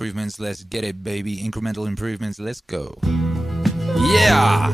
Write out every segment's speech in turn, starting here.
Improvements, let's get it, baby. Incremental improvements, let's go. Yeah!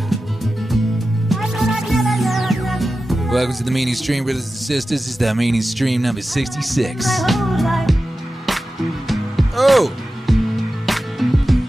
Welcome to the Meaning Stream, brothers and sisters. It's the Meaning Stream number 66. Oh!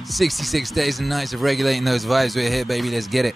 66 days and nights of regulating those vibes. We're here, baby. Let's get it.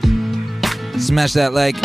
Smash that like.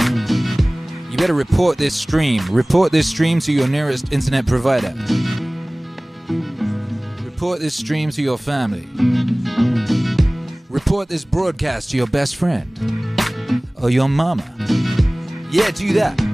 You better report this stream. Report this stream to your nearest internet provider. Report this stream to your family. Report this broadcast to your best friend or your mama. Yeah, do that.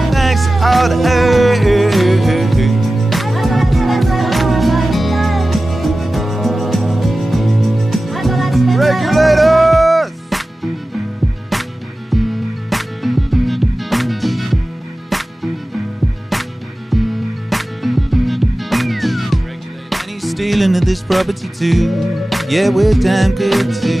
Too. Yeah, we're damn good too.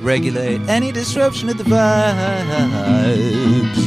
Regulate any disruption of the vibes.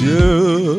Yeah.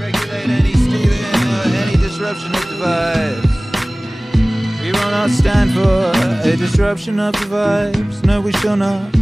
Regulate any stealing or any disruption of the vibes. We will not stand for a disruption of the vibes. No, we shall not.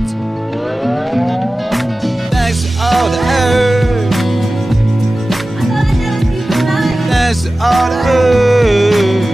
Thanks all the earth. All the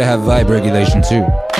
gotta have vibe regulation too.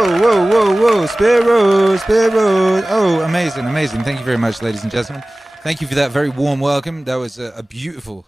Whoa, whoa, whoa, whoa. Sparrow, Sparrow. Oh, amazing, amazing. Thank you very much, ladies and gentlemen. Thank you for that very warm welcome. That was a, a beautiful,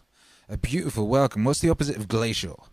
a beautiful welcome. What's the opposite of glacial?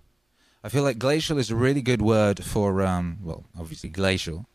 I feel like glacial is a really good word for, um, well, obviously glacial.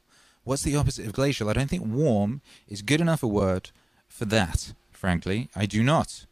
What's the opposite of glacial? I don't think warm is good enough a word for that, frankly. I do not.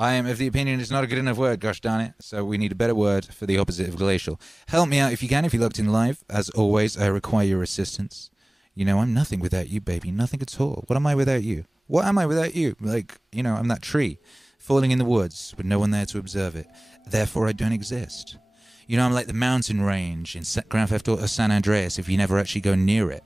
I am of the opinion it's not a good enough word, gosh darn it. So we need a better word for the opposite of glacial. Help me out if you can, if you looked in live. As always, I require your assistance. You know, I'm nothing without you, baby. Nothing at all. What am I without you? What am I without you? Like, you know, I'm that tree falling in the woods with no one there to observe it. Therefore, I don't exist. You know, I'm like the mountain range in Grand Theft Auto San Andreas if you never actually go near it.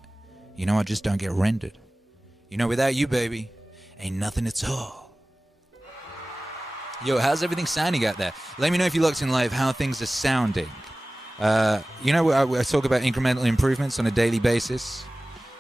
You know, I just don't get rendered. You know, without you, baby, ain't nothing at all. Yo, how's everything sounding out there? Let me know if you looked in live how things are sounding. Uh, you know, I, I talk about incremental improvements on a daily basis.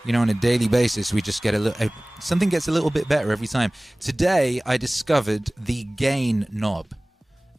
You know, on a daily basis, we just get a little. Something gets a little bit better every time. Today, I discovered the gain knob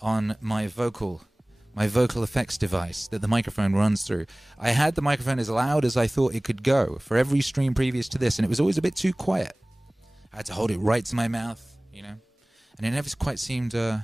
on my vocal, my vocal effects device that the microphone runs through. I had the microphone as loud as I thought it could go for every stream previous to this, and it was always a bit too quiet. I had to hold it right to my mouth, you know, and it never quite seemed uh,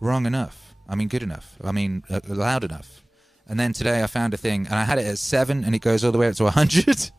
wrong enough. I mean, good enough. I mean, uh, loud enough. And then today I found a thing, and I had it at seven, and it goes all the way up to hundred.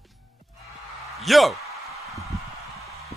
Yo.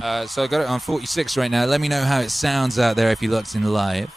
Uh, so I got it on 46 right now. Let me know how it sounds out there if you looked in live.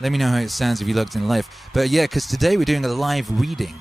Let me know how it sounds if you looked in live. But yeah, because today we're doing a live reading.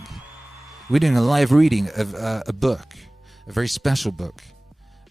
We're doing a live reading of uh, a book, a very special book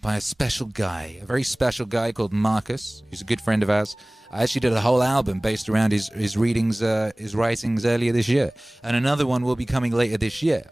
by a special guy, a very special guy called Marcus, who's a good friend of ours. I actually did a whole album based around his his readings, uh, his writings earlier this year, and another one will be coming later this year.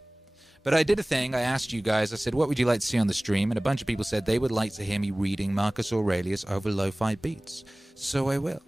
But I did a thing. I asked you guys. I said, "What would you like to see on the stream?" And a bunch of people said they would like to hear me reading Marcus Aurelius over lo-fi beats. So I will.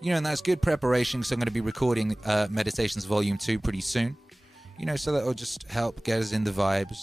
You know, and that's good preparation because I'm going to be recording uh, Meditations Volume Two pretty soon. You know, so that will just help get us in the vibes.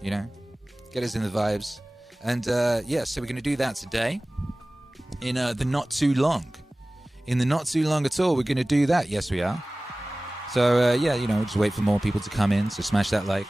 You know, get us in the vibes. And uh, yeah, so we're going to do that today in uh, the not too long. In the not too long at all, we're going to do that. Yes, we are. So uh, yeah, you know, just wait for more people to come in. So smash that like.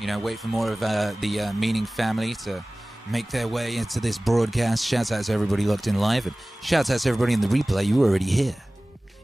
You know, wait for more of uh, the uh, Meaning family to make their way into this broadcast. Shouts out to everybody locked in live, and shouts out to everybody in the replay. You were already here.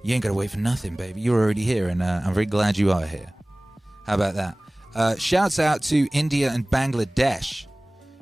You ain't got to wait for nothing, baby. You're already here, and uh, I'm very glad you are here. How about that? Uh, shouts out to India and Bangladesh.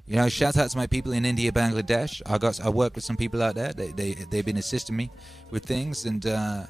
You know, shout out to my people in India, Bangladesh. I got I work with some people out there. They they they've been assisting me with things, and uh,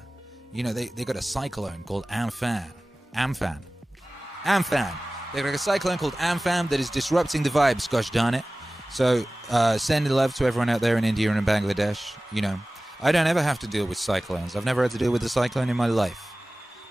you know they they got a cyclone called Amphan, Amphan, Amphan. They've got a cyclone called Amphan that is disrupting the vibes. Gosh darn it! So uh, love to everyone out there in India and in Bangladesh. You know, I don't ever have to deal with cyclones. I've never had to deal with a cyclone in my life,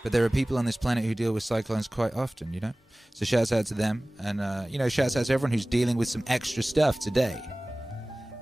but there are people on this planet who deal with cyclones quite often. You know. So shouts out to them, and uh, you know, shouts out to everyone who's dealing with some extra stuff today.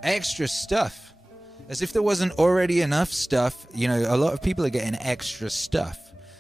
Extra stuff, as if there wasn't already enough stuff. You know, a lot of people are getting extra stuff.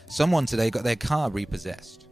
Someone today got their car repossessed.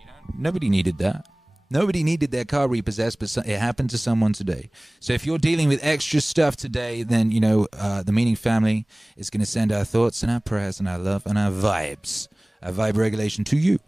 You know, nobody needed that. Nobody needed their car repossessed, but it happened to someone today. So if you're dealing with extra stuff today, then you know uh, the Meaning family is going to send our thoughts and our prayers and our love and our vibes, our vibe regulation to you.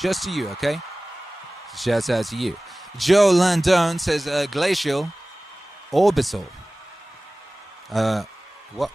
Just to you, okay? Shouts out to you. Joe Landone says uh, glacial, orbital. Uh, what?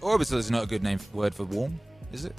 Orbital is not a good name word for warm, is it?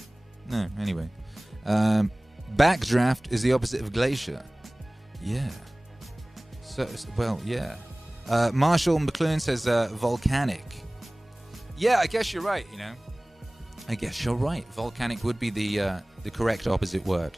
No. Anyway, um, backdraft is the opposite of glacier. Yeah. So well, yeah. Uh, Marshall McLuhan says uh, volcanic. Yeah, I guess you're right. You know, I guess you're right. Volcanic would be the uh, the correct opposite word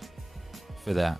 for that.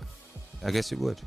I guess it would.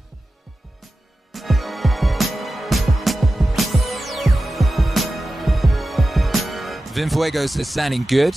Vin Fuegos is sounding good.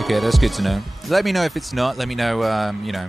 Okay, that's good to know. Let me know if it's not. Let me know, um, you know,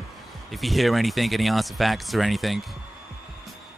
if you hear anything, any artifacts or anything.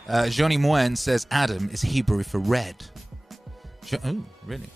Uh, Johnny Moen says Adam is Hebrew for red. Jo- oh, really?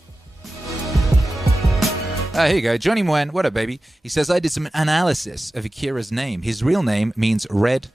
Ah, here you go. Johnny Moen, what up, baby? He says, I did some analysis of Akira's name. His real name means red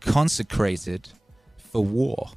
consecrated for war.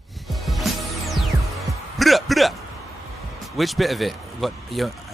Which bit of it? What?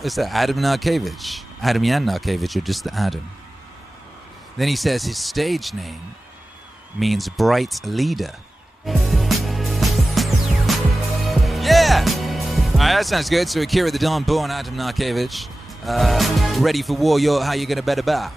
Is that Adam Narkiewicz? Adam Yan Narkiewicz, or just the Adam? Then he says his stage name means bright leader. That sounds good. So Akira the Don born Adam Narkiewicz. Uh, ready for war, yo, how you gonna better bat?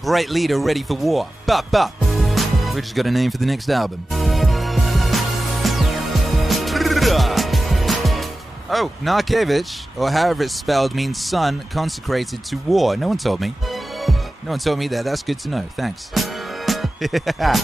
Bright leader, ready for war. Bop, bop. We just got a name for the next album. Oh, Narkiewicz, or however it's spelled, means son consecrated to war. No one told me. No one told me that. That's good to know. Thanks. yeah.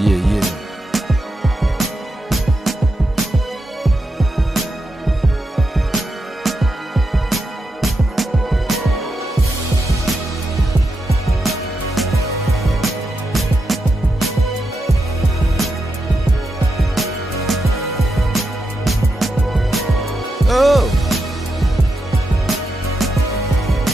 Yeah,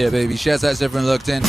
Yeah, baby. Shouts out to everyone locked in.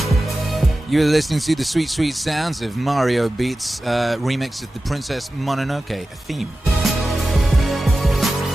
You are listening to the sweet, sweet sounds of Mariobeatz uh, remix of the Princess Mononoke theme.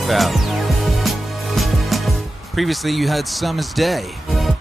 Well, previously you heard Summer's Day,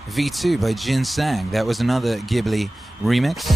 V2 by jinsang. That was another Ghibli remix.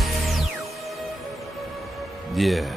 Yeah.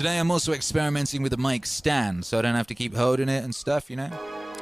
Today I'm also experimenting with the mic stand so I don't have to keep holding it and stuff, you know?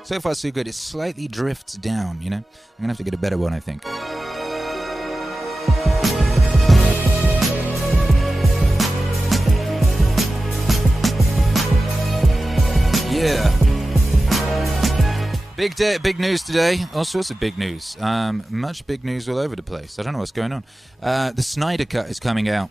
So far so good. It slightly drifts down, you know? I'm gonna have to get a better one, I think. Yeah. Big day, big news today. All sorts of big news. Um, much big news all over the place. I don't know what's going on. Uh, the Snyder Cut is coming out.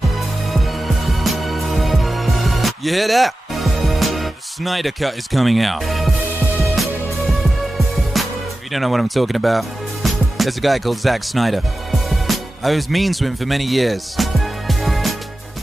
You hear that? The Snyder Cut is coming out. If you don't know what I'm talking about, there's a guy called Zack Snyder. I was mean to him for many years.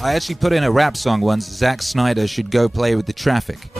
I actually put in a rap song once. Zack Snyder should go play with the traffic.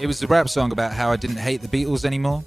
It was a rap song about how I didn't hate the Beatles anymore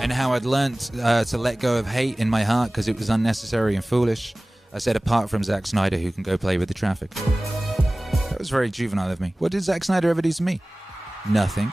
and how I'd learnt uh, to let go of hate in my heart because it was unnecessary and foolish. I said, apart from Zack Snyder, who can go play with the traffic. That was very juvenile of me. What did Zack Snyder ever do to me? Nothing.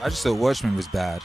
I just thought Watchmen was bad.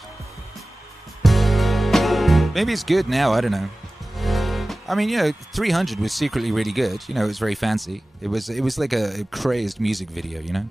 Maybe it's good now, I don't know. I mean, you know, 300 was secretly really good. You know, it was very fancy. It was it was like a, a crazed music video, you know.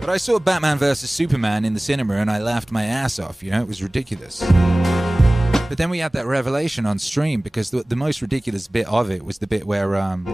But I saw Batman vs Superman in the cinema and I laughed my ass off. You know, it was ridiculous. But then we had that revelation on stream because the, the most ridiculous bit of it was the bit where um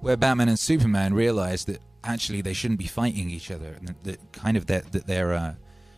where Batman and Superman realized that actually they shouldn't be fighting each other that, that kind of that that they're uh,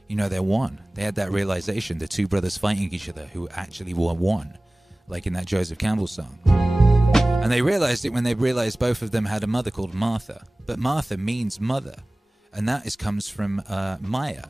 you know, they're one. They had that realization, the two brothers fighting each other who actually were one, like in that Joseph Campbell song. And they realized it when they realized both of them had a mother called Martha. But Martha means mother, and that is comes from uh, Maya,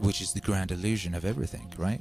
which is the grand illusion of everything, right?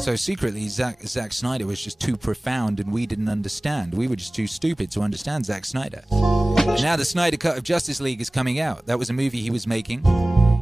So secretly, Zack, Zack Snyder was just too profound, and we didn't understand. We were just too stupid to understand Zack Snyder. And now the Snyder Cut of Justice League is coming out. That was a movie he was making.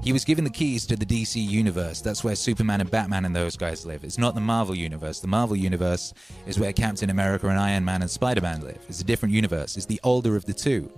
He was given the keys to the DC universe. That's where Superman and Batman and those guys live. It's not the Marvel universe. The Marvel universe is where Captain America and Iron Man and Spider Man live. It's a different universe. It's the older of the two.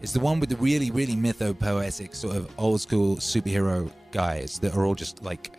It's the one with the really, really mytho-poetic sort of old school superhero guys that are all just like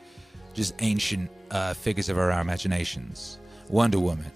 just ancient uh, figures of our imaginations. Wonder Woman,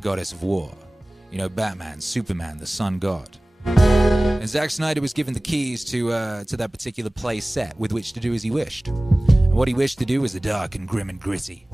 goddess of war. You know, Batman, Superman, the sun god. And Zack Snyder was given the keys to uh, to that particular play set with which to do as he wished. And what he wished to do was the dark and grim and gritty.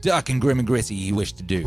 Dark and grim and gritty he wished to do.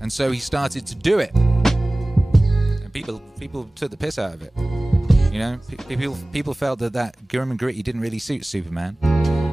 And so he started to do it. And people people took the piss out of it. You know, people people felt that that grim and gritty didn't really suit Superman,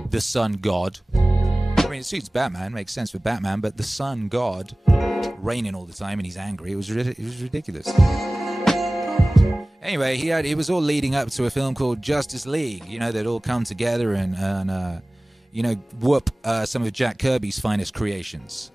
the sun god. I mean, it suits Batman, makes sense for Batman, but the sun god raining all the time and he's angry. It was it was ridiculous. Anyway, he had it was all leading up to a film called Justice League. You know, they'd all come together and and uh, you know whoop uh, some of Jack Kirby's finest creations.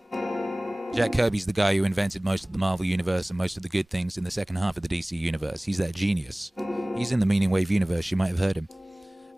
Jack Kirby's the guy who invented most of the Marvel universe and most of the good things in the second half of the DC universe. He's that genius. He's in the Meaning Wave universe. You might have heard him.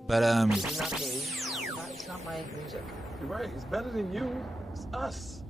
But um. It's not me. It's not, not my music. You're right. It's better than you. It's us.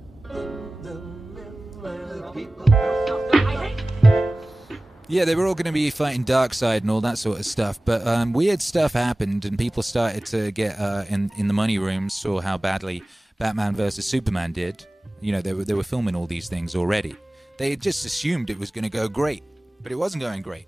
Yeah, they were all going to be fighting Darkseid and all that sort of stuff, but um, weird stuff happened, and people started to get uh, in in the money rooms saw how badly Batman versus Superman did. You know, they were they were filming all these things already. They had just assumed it was going to go great, but it wasn't going great.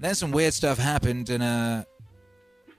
Then some weird stuff happened, and uh,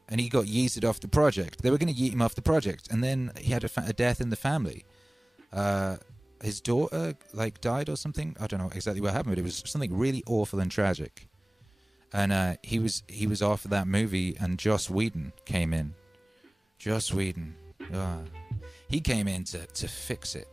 and he got yeeted off the project. They were going to yeet him off the project, and then he had a, fa- a death in the family. Uh, his daughter like died or something. I don't know exactly what happened, but it was something really awful and tragic. And uh, he was he was off of that movie, and Joss Whedon came in. Joss Whedon, ah. he came in to to fix it.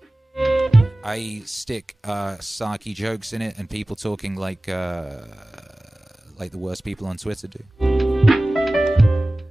I stick uh, sarky jokes in it, and people talking like uh, like the worst people on Twitter do.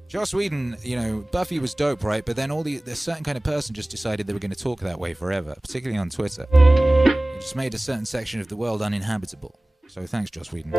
Joss Whedon, you know, Buffy was dope, right? But then all the a certain kind of person just decided they were going to talk that way forever, particularly on Twitter. It just made a certain section of the world uninhabitable. So thanks, Joss Whedon.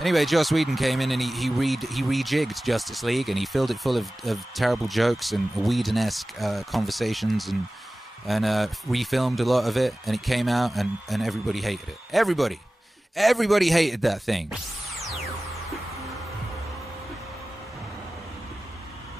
Anyway, Joss Whedon came in and he he, re- he rejigged Justice League and he filled it full of, of terrible jokes and Whedon-esque uh, conversations and and uh, refilmed a lot of it and it came out and, and everybody hated it. Everybody, everybody hated that thing.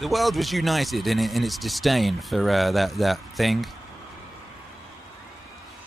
The world was united in, in its disdain for uh, that that thing.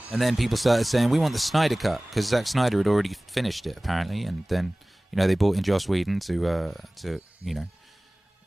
And then people started saying, "We want the Snyder cut," because Zack Snyder had already finished it apparently. And then, you know, they brought in Joss Whedon to, uh, to you know,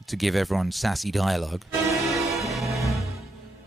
to give everyone sassy dialogue.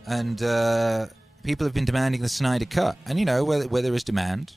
And uh, people have been demanding the Snyder cut. And you know, where, where there is demand,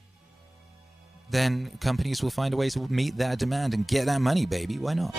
then companies will find a way to meet that demand and get that money, baby. Why not?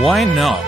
Why not?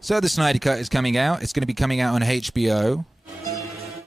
So the Snyder Cut is coming out. It's going to be coming out on HBO.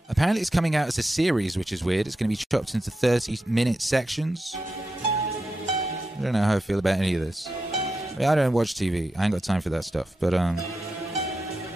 Apparently, it's coming out as a series, which is weird. It's going to be chopped into 30 minute sections. I don't know how I feel about any of this. I, mean, I don't watch TV. I ain't got time for that stuff. But, um,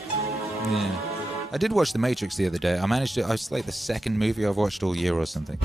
yeah. I did watch The Matrix the other day. I managed to. I was like the second movie I've watched all year or something.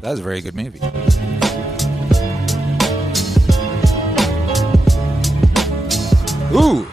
That was a very good movie. Ooh!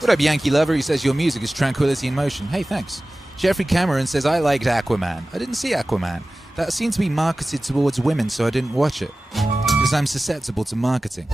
What up, Yankee Lover? He says your music is tranquility in motion. Hey, thanks. Jeffrey Cameron says I liked Aquaman. I didn't see Aquaman. That seemed to be marketed towards women, so I didn't watch it. Because I'm susceptible to marketing.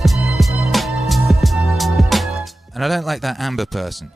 And I don't like that Amber person.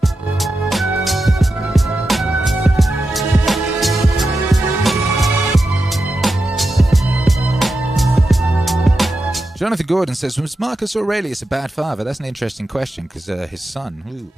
Jonathan Gordon says, Was Marcus Aurelius a bad father? That's an interesting question because uh, his son. Ooh.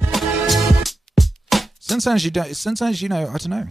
Sometimes you don't. Sometimes you know. I don't know.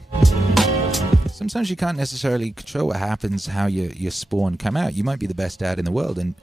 Sometimes you can't necessarily control what happens, how your your spawn come out. You might be the best dad in the world, and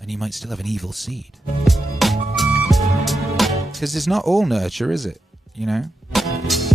and you might still have an evil seed. Because it's not all nurture, is it? You know.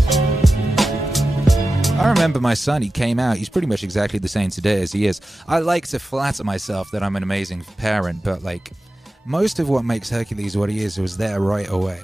I remember my son, he came out, he's pretty much exactly the same today as he is. I like to flatter myself that I'm an amazing parent, but like, most of what makes Hercules what he is was there right away.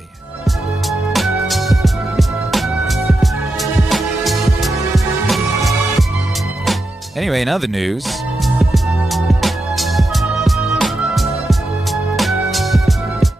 Anyway, in other news.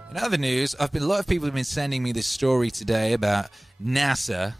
In other news, I've been a lot of people have been sending me this story today about NASA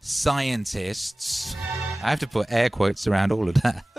scientists. I have to put air quotes around all of that.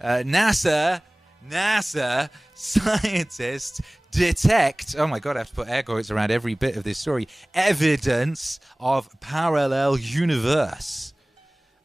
uh, NASA, NASA scientists detect. Oh my god, I have to put air quotes around every bit of this story. Evidence of parallel universe.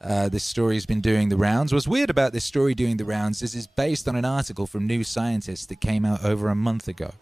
Uh, this story has been doing the rounds. What's weird about this story doing the rounds is it's based on an article from New Scientist that came out over a month ago.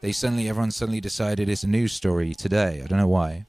They suddenly, everyone suddenly decided it's a news story today. I don't know why.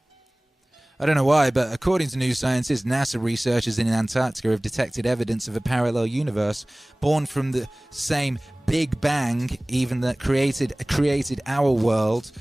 I don't know why, but according to New Sciences, NASA researchers in Antarctica have detected evidence of a parallel universe born from the same Big Bang, even that created created our world.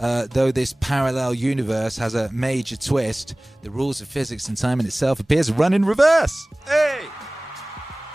Uh, though this parallel universe has a major twist, the rules of physics and time in itself appears run in reverse. Hey,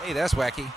hey, that's wacky.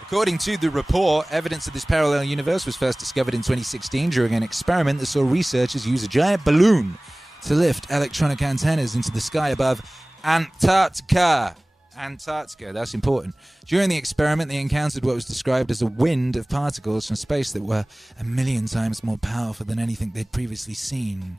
According to the report, evidence of this parallel universe was first discovered in 2016 during an experiment that saw researchers use a giant balloon to lift electronic antennas into the sky above Antarctica. Antarctica, that's important. During the experiment, they encountered what was described as a wind of particles from space that were a million times more powerful than anything they'd previously seen.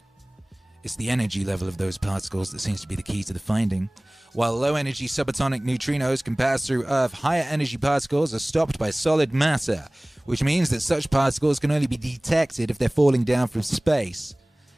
It's the energy level of those particles that seems to be the key to the finding. While low energy subatomic neutrinos can pass through Earth, higher energy particles are stopped by solid matter, which means that such particles can only be detected if they're falling down from space.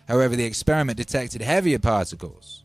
However, the experiment detected heavier particles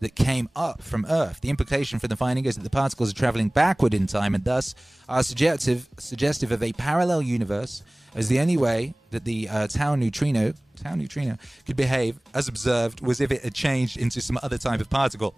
that came up from Earth. The implication for the finding is that the particles are traveling backward in time and thus are suggestive, suggestive of a parallel universe as the only way that the uh, tau neutrino, tau neutrino could behave as observed was if it had changed into some other type of particle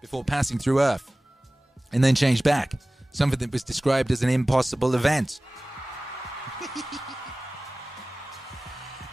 before passing through Earth and then changed back. Something that was described as an impossible event.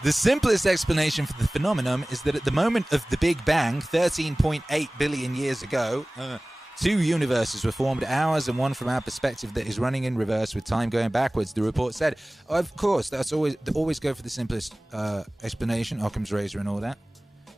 The simplest explanation for the phenomenon is that at the moment of the Big Bang, 13.8 billion years ago, uh, two universes were formed, ours and one from our perspective that is running in reverse with time going backwards. The report said, of course, that's always always go for the simplest uh, explanation, Occam's razor and all that.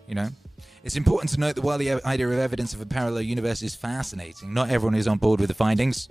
You know, it's important to note that while the idea of evidence of a parallel universe is fascinating, not everyone is on board with the findings.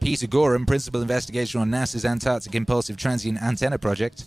Peter Gorham, principal investigator on NASA's Antarctic Impulsive Transient Antenna Project,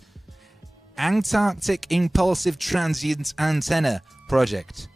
Antarctic Impulsive Transient Antenna Project,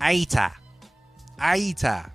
AITA, AITA,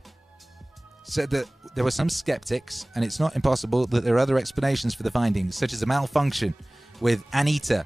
said that there were some skeptics, and it's not impossible that there are other explanations for the findings, such as a malfunction with Anita.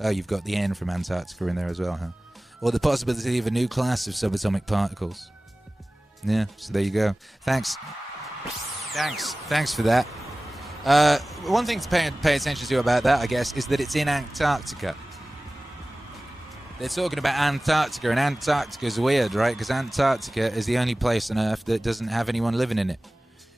Oh, you've got the N from Antarctica in there as well, huh? Or the possibility of a new class of subatomic particles. Yeah, so there you go. Thanks. Thanks. Thanks for that. Uh, one thing to pay, pay attention to about that, I guess, is that it's in Antarctica. They're talking about Antarctica, and Antarctica is weird, right? Because Antarctica is the only place on Earth that doesn't have anyone living in it,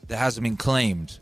that hasn't been claimed,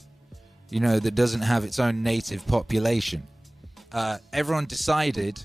you know, that doesn't have its own native population. Uh, everyone decided,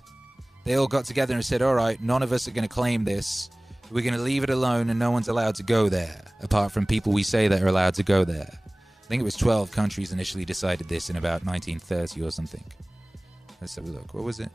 they all got together and said, all right, none of us are going to claim this. We're going to leave it alone, and no one's allowed to go there, apart from people we say that are allowed to go there. I think it was 12 countries initially decided this in about 1930 or something. Let's have a look. What was it?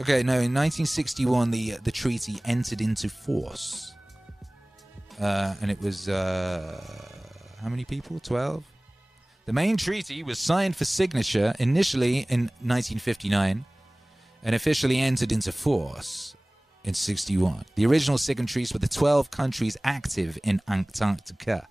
Okay, no, in 1961 the the treaty entered into force. Uh, and it was uh, how many people? 12. The main treaty was signed for signature initially in 1959 and officially entered into force in 61. The original signatories were the 12 countries active in Antarctica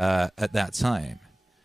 uh, at that time.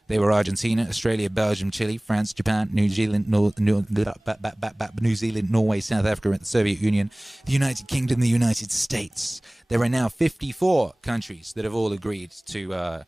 They were Argentina, Australia, Belgium, Chile, France, Japan, New Zealand, Nor- back, New Zealand, Norway, South Africa, and the Soviet Union, the United Kingdom, the United States. There are now 54 countries that have all agreed to uh,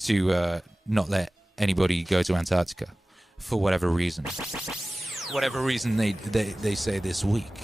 to uh, not let anybody go to Antarctica for whatever reason. Whatever reason they, they, they say this week.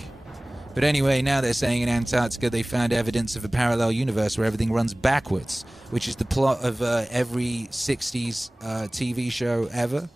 But anyway, now they're saying in Antarctica they found evidence of a parallel universe where everything runs backwards, which is the plot of uh, every 60s uh, TV show ever,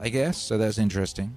I guess. So that's interesting.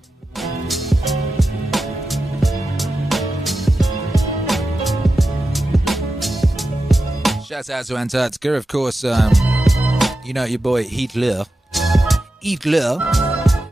Shouts out to Antarctica, of course. Um, you know your boy Hitler. Hitler.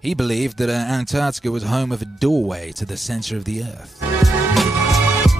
He believed that uh, Antarctica was home of a doorway to the center of the Earth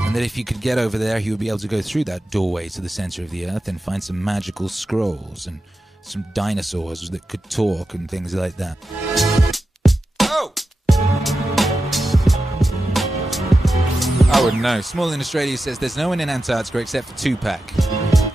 and that if you could get over there, he would be able to go through that doorway to the center of the earth and find some magical scrolls and some dinosaurs that could talk and things like that. Oh! I wouldn't know. Small in Australia says there's no one in Antarctica except for Tupac.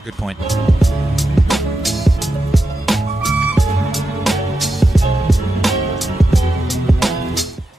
Good point.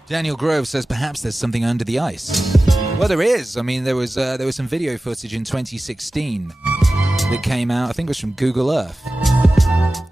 Daniel Grove says perhaps there's something under the ice. Well, there is. I mean, there was uh, there was some video footage in 2016 that came out. I think it was from Google Earth,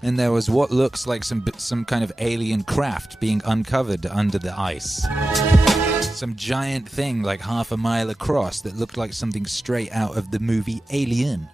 and there was what looks like some some kind of alien craft being uncovered under the ice. Some giant thing like half a mile across that looked like something straight out of the movie Alien.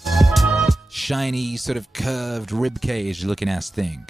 Shiny, sort of curved ribcage looking ass thing.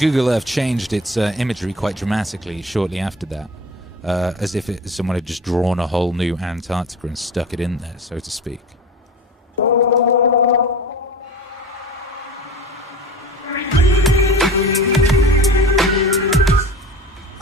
Google Earth changed its uh, imagery quite dramatically shortly after that, uh, as if it, someone had just drawn a whole new Antarctica and stuck it in there, so to speak.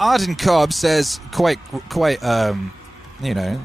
Arden Cobb says quite, quite, um, you know,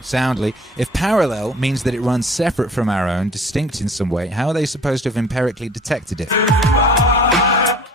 soundly. If parallel means that it runs separate from our own, distinct in some way, how are they supposed to have empirically detected it?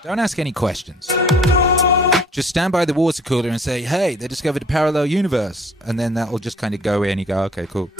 Don't ask any questions. Just stand by the water cooler and say, hey, they discovered a parallel universe. And then that'll just kind of go in. You go, okay, cool.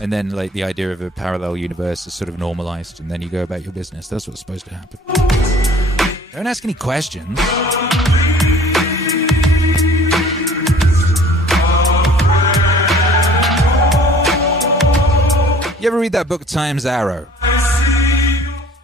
And then, like, the idea of a parallel universe is sort of normalized. And then you go about your business. That's what's supposed to happen. Don't ask any questions. You ever read that book, Time's Arrow?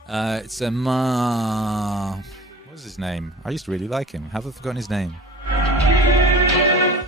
Uh, it's a ma was his name? I used to really like him. Have I forgotten his name?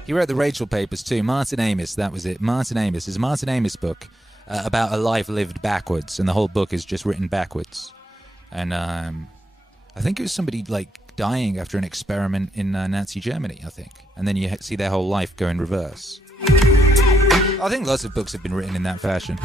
He wrote the Rachel Papers too. Martin Amis, that was it. Martin Amis. A Martin Amis book uh, about a life lived backwards, and the whole book is just written backwards. And um, I think it was somebody like dying after an experiment in uh, Nazi Germany. I think, and then you see their whole life go in reverse. I think lots of books have been written in that fashion.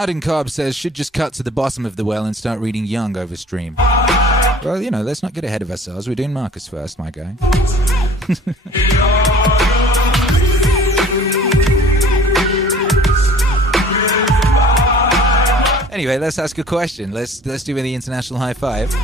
Arden Cobb says should just cut to the bottom of the well and start reading Jung over stream. Well, you know, let's not get ahead of ourselves. We're doing Marcus first, my guy. anyway, let's ask a question. Let's let's do the international high five.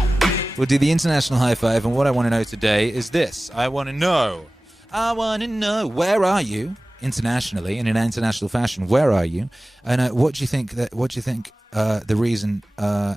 We'll do the international high five, and what I want to know today is this: I want to know, I want to know, where are you internationally in an international fashion? Where are you? And uh, what do you think that? What do you think uh, the reason uh,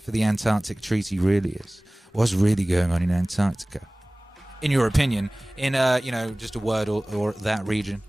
for the Antarctic Treaty really is? What's really going on in Antarctica? In your opinion, in uh, you know, just a word or, or that region.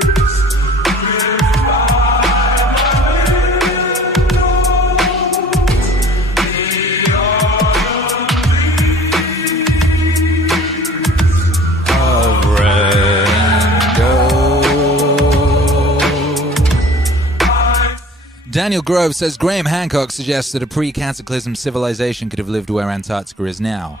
Daniel Grove says Graham Hancock suggests that a pre cataclysm civilization could have lived where Antarctica is now.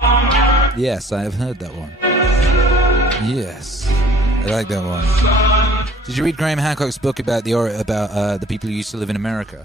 Yes, I have heard that one. Yes, I like that one. Did you read Graham Hancock's book about the about uh, the people who used to live in America?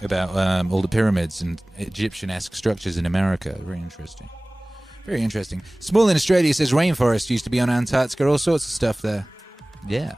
About um, all the pyramids and Egyptian-esque structures in America. Very interesting. Very interesting. Small in Australia says rainforest used to be on Antarctica. All sorts of stuff there. Yeah.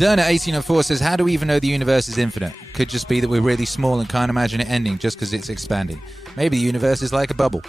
Derna 1804 says, How do we even know the universe is infinite? Could just be that we're really small and can't imagine it ending just because it's expanding. Maybe the universe is like a bubble.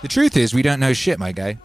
The truth is, we don't know shit, my guy.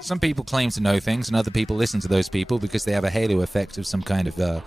Some people claim to know things, and other people listen to those people because they have a halo effect of some kind of uh,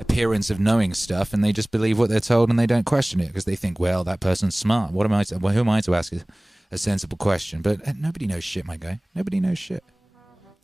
appearance of knowing stuff, and they just believe what they're told and they don't question it because they think, well, that person's smart. What am I? To, well, who am I to ask a, a sensible question? But uh, nobody knows shit, my guy. Nobody knows shit.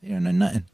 They don't know nothing.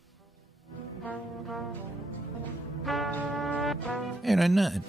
You know nothing.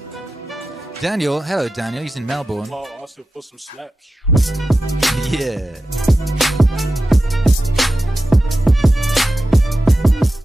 Daniel, hello Daniel. He's in Melbourne. Austin for some slaps. Yeah.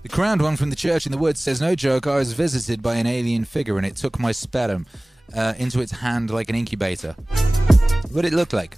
The crowned one from the church in the woods says, No joke, I was visited by an alien figure and it took my sperm uh, into its hand like an incubator. What did it look like?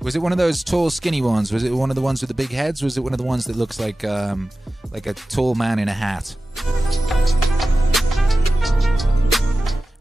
Was it one of those tall, skinny ones? Was it one of the ones with the big heads? Was it one of the ones that looks like um, like a tall man in a hat?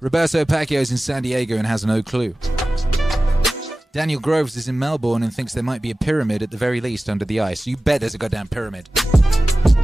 Roberto Pacquiao's in San Diego and has no clue. Daniel Groves is in Melbourne and thinks there might be a pyramid at the very least under the ice. You bet there's a goddamn pyramid.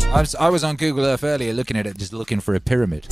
I was, I was on Google Earth earlier looking at it, just looking for a pyramid.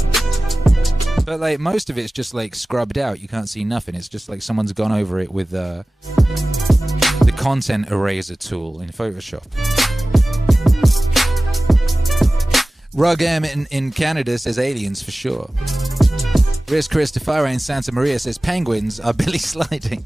But like most of it's just like scrubbed out. You can't see nothing. It's just like someone's gone over it with uh, the content eraser tool in Photoshop. Rug M in, in Canada says aliens for sure. Riz Christopher in Santa Maria says penguins are belly sliding.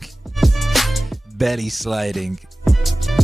belly sliding.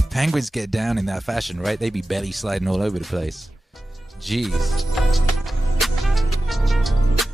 Penguins get down in that fashion, right? They be belly sliding all over the place. Jeez.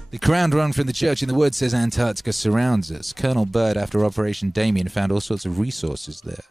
The crowned one from the church in the woods says Antarctica surrounds us. Colonel Byrd, after Operation Damien, found all sorts of resources there.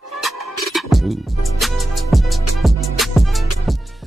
Ooh.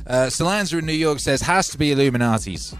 Uh, in New York says has to be Illuminati's.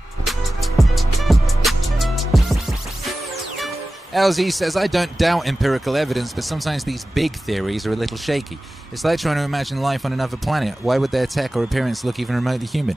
LZ says, I don't doubt empirical evidence, but sometimes these big theories are a little shaky. It's like trying to imagine life on another planet. Why would their tech or appearance look even remotely human?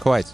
Quite.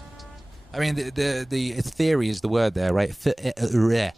I mean, the the, the theory is the word there, right? Theory.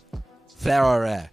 Theory.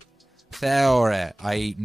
Theory. I.e.,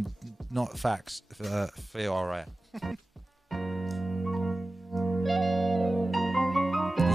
not facts. Uh, theory.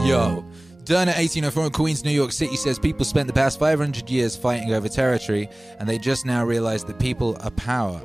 Yo. Derna 1804 in Queens, New York City says people spent the past 500 years fighting over territory and they just now realize that people are power,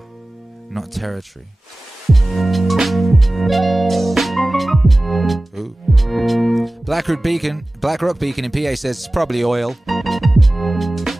not territory. Ooh. Blackrock Beacon, Blackrock Beacon in PA says it's probably oil.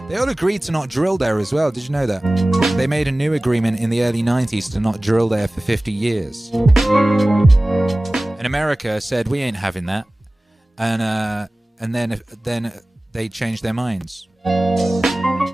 They all agreed to not drill there as well. Did you know that? They made a new agreement in the early 90s to not drill there for 50 years. And America said we ain't having that, and uh, and then then they changed their minds.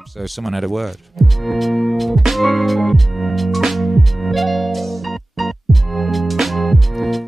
So someone had a word.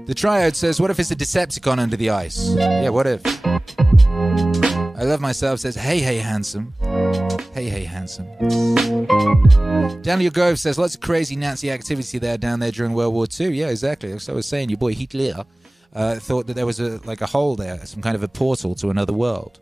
The triad says, What if it's a Decepticon under the ice? Yeah, what if? I love myself says, Hey, hey, handsome. Hey, hey, handsome. Daniel Grove says, Lots of crazy Nazi activity there down there during World War II. Yeah, exactly. As I was saying, your boy Hitler uh, thought that there was a like a hole there, some kind of a portal to another world.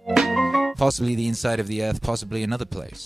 Possibly the inside of the Earth, possibly another place.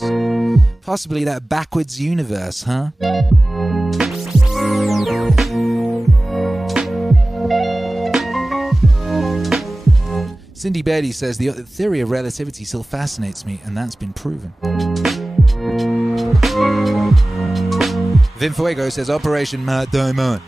Possibly that backwards universe, huh? Cindy Betty says the theory of relativity still fascinates me, and that's been proven. Vin Fuego says Operation Matt Diamond.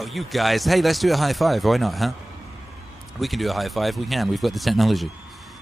Oh, you guys. Hey, let's do a high five. Why not, huh? We can do a high five. We can. We've got the technology.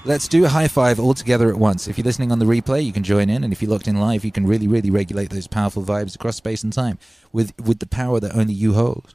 Let's do a high five all together at once. If you're listening on the replay, you can join in, and if you're locked in live, you can really, really regulate those powerful vibes across space and time with with the power that only you hold.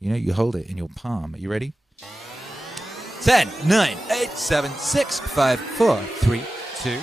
You know, you hold it in your palm. Are you ready? 10, 9, 8, 7, 6, 5, 4, 3, 2.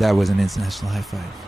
That was an international high five.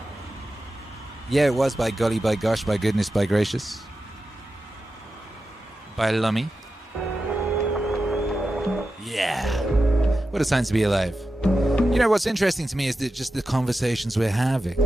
Yeah, it was by golly, by gosh, by goodness, by gracious. By lummy. Yeah. What a time to be alive. You know, what's interesting to me is that just the conversations we're having.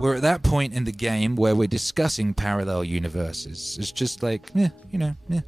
We're at that point in the game where we're discussing parallel universes. It's just like, yeah, you know, yeah.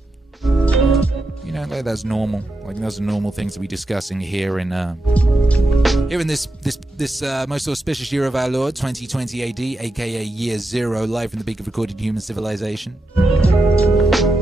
You know, like that's normal. Like those are normal things to be discussing here in um, here in this this this uh, most auspicious year of our Lord, 2020 AD, aka Year Zero, live from the peak of recorded human civilization.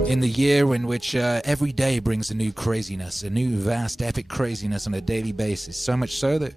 In the year in which uh, every day brings a new craziness, a new vast epic craziness on a daily basis. So much so that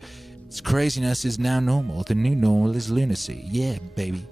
craziness is now normal. The new normal is lunacy. Yeah, baby.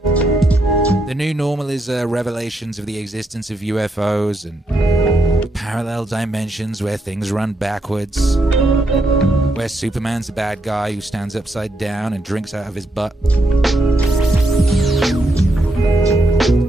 The new normal is uh, revelations of the existence of UFOs and parallel dimensions where things run backwards. Where Superman's a bad guy who stands upside down and drinks out of his butt.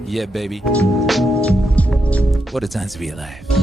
Yeah, baby. What a time to be alive.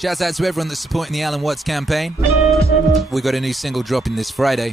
Shouts out to everyone that's supporting the Alan Watts campaign. We got a new single dropping this Friday.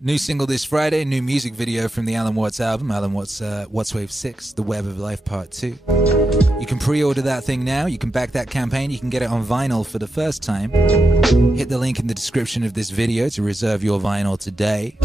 New single this Friday, new music video from the Alan Watts album, Alan Watts uh, Wattswave 6, The Web of Life Part 2. You can pre order that thing now. You can back that campaign. You can get it on vinyl for the first time. Hit the link in the description of this video to reserve your vinyl today.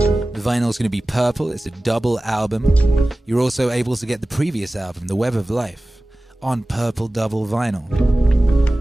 The vinyl is going to be purple. It's a double album. You're also able to get the previous album, The Web of Life, on purple double vinyl.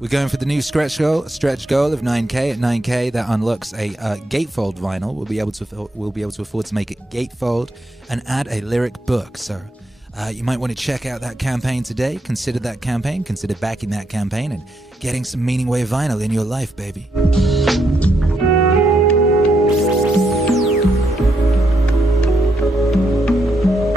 We're going for the new stretch goal, stretch goal of 9k. At 9k, that unlocks a uh, gatefold vinyl. We'll be able to we'll be able to afford to make it gatefold and add a lyric book. So. Uh, you might want to check out that campaign today. Consider that campaign. Consider backing that campaign and getting some Meaningwave vinyl in your life, baby.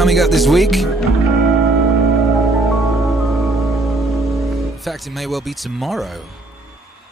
Coming up this week. In fact, it may well be tomorrow.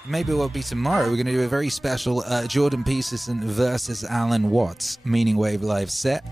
Maybe it will be tomorrow. We're going to do a very special uh, Jordan Peterson versus Alan Watts Meaningwave live set.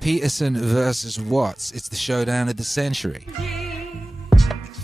Peterson versus Watts. It's the showdown of the century.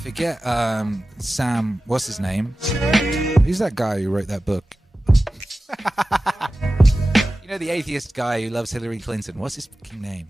Forget um, Sam. What's his name? Who's that guy who wrote that book? you know the atheist guy who loves Hillary Clinton. What's his fucking name?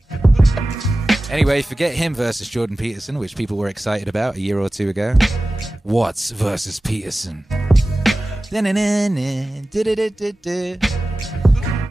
Anyway, forget him versus Jordan Peterson, which people were excited about a year or two ago. Watts versus Peterson.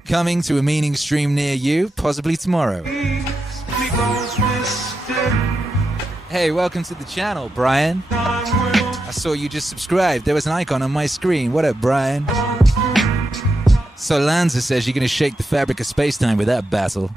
Coming to a meaning stream near you, possibly tomorrow. Hey, welcome to the channel, Brian. I saw you just subscribed. There was an icon on my screen. What up, Brian? Solanza says you're going to shake the fabric of space time with that battle.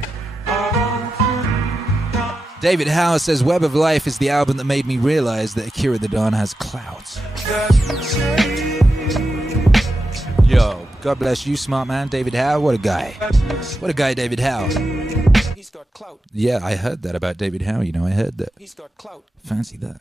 David Howe says Web of Life is the album that made me realize that Akira the Don has clout. Yo, God bless you, smart man. David Howe, what a guy. What a guy, David Howe. He's got clout. Yeah, I heard that about David Howe. You know, I heard that. He's got clout. Fancy that.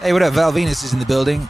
Hey, what up? Val Venus is in the building.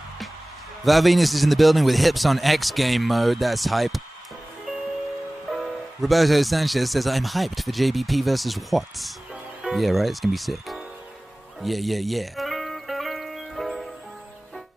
Val Venus is in the building with hips on X game mode. That's hype. Roberto Sanchez says, I'm hyped for JBP versus Watts. Yeah, right? It's going to be sick. Yeah, yeah, yeah.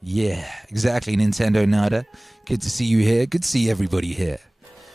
Yeah, exactly, Nintendo Nada. Good to see you here. Good to see everybody here.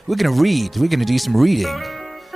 We're going to read. We're going to do some reading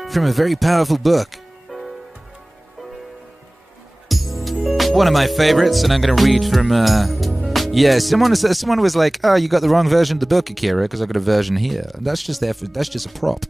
from a very powerful book. One of my favorites, and I'm going to read from. Uh, yeah, someone someone was like, "Oh, you got the wrong version of the book, Akira," because I got a version here. And that's just there for. That's just a prop.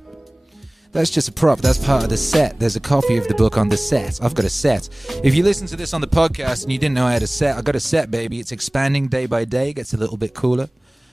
That's just a prop. That's part of the set. There's a copy of the book on the set. I've got a set. If you listen to this on the podcast and you didn't know I had a set, I got a set, baby. It's expanding day by day. It gets a little bit cooler.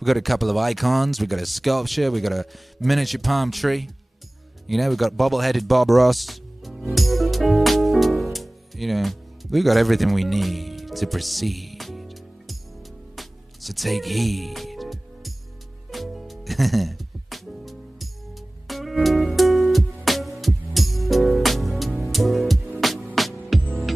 We've got a couple of icons. We've got a sculpture. We've got a miniature palm tree. You know, we've got bobble-headed Bob Ross. You know, we've got everything we need to proceed. So take heed.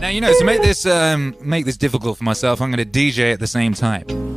Now you know to make this um, make this difficult for myself, I'm going to DJ at the same time.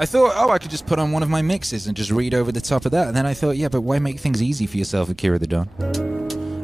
I thought, oh, I could just put on one of my mixes and just read over the top of that. And then I thought, yeah, but why make things easy for yourself, Akira the Don?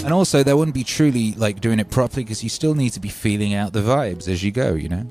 And also, that wouldn't be truly like doing it properly because you still need to be feeling out the vibes as you go, you know.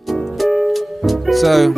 So,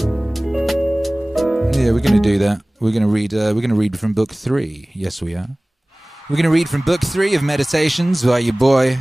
yeah, we're going to do that. We're going to read. Uh, we're going to read from book three. Yes, we are. We're going to read from book three of Meditations by your boy,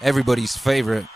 everybody's favorite,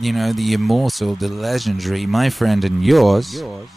you know, the immortal, the legendary, my friend and yours yours,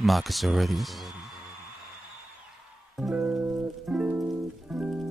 Marcus Aurelius.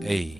A.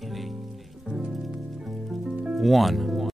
One.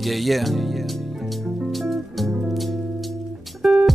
Yeah, yeah.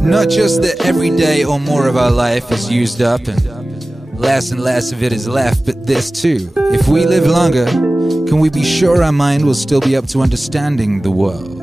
Not just that every day or more of our life is used up and less and less of it is left, but this too. If we live longer, can we be sure our mind will still be up to understanding the world,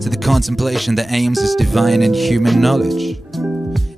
to the contemplation that aims as divine and human knowledge?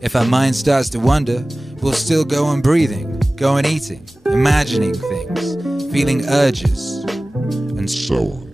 If our mind starts to wander, we'll still go on breathing, go on eating, imagining things, feeling urges, and so on.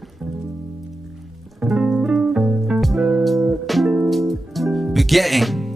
We're getting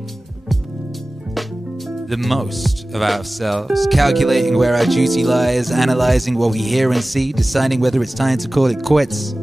the most of ourselves, calculating where our duty lies, analyzing what we hear and see, deciding whether it's time to call it quits.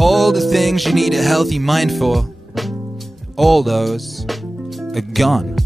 All the things you need a healthy mind for, all those are gone.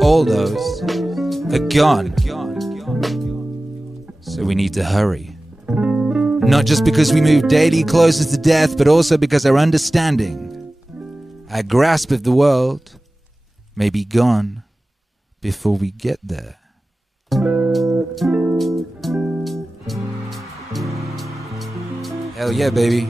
All those are gone. So we need to hurry. Not just because we move daily closer to death, but also because our understanding, our grasp of the world, may be gone before we get there. Hell yeah, baby.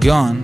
Gone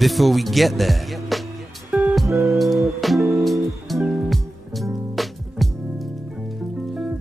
before we get there.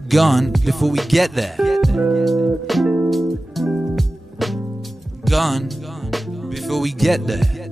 Gone before we get there. Gone before we get there.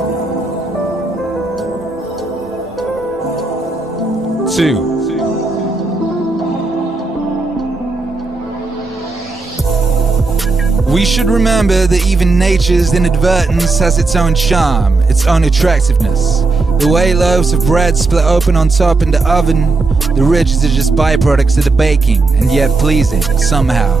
Remember that even nature's inadvertence has its own charm, its own attractiveness. The way loaves of bread split open on top in the oven, the ridges are just byproducts of the baking, and yet pleasing, somehow.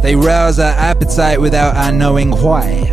They rouse our appetite without our knowing why.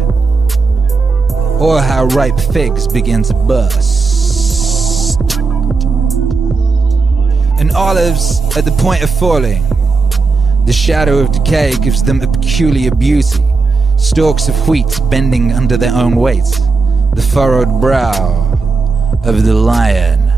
Or how ripe figs begin to burst. And olives at the point of falling. The shadow of decay gives them a peculiar beauty, stalks of wheat bending under their own weight, the furrowed brow of the lion,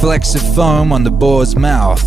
flecks of foam on the boar's mouth,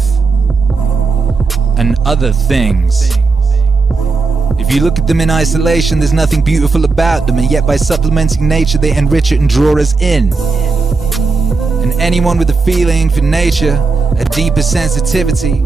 and other things. If you look at them in isolation, there's nothing beautiful about them, and yet by supplementing nature, they enrich it and draw us in. And anyone with a feeling for nature, a deeper sensitivity,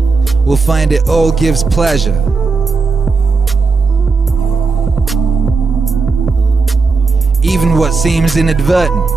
will find it all gives pleasure. Even what seems inadvertent.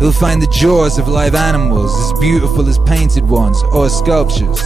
He'll find the jaws of live animals as beautiful as painted ones or sculptures.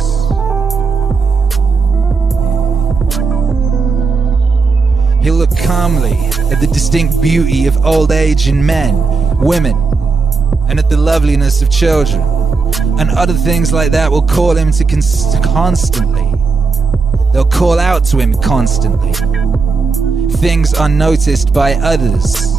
He'll look calmly at the distinct beauty of old age in men, women, and at the loveliness of children. And other things like that will call him to cons- constantly. They'll call out to him constantly. Things unnoticed by others.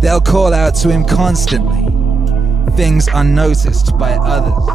They'll call out to him constantly. Things unnoticed by others.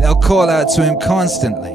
They'll call out to him constantly.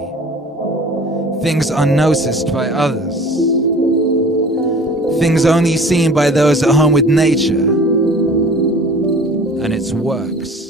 Things unnoticed by others. Things only seen by those at home with nature and its works.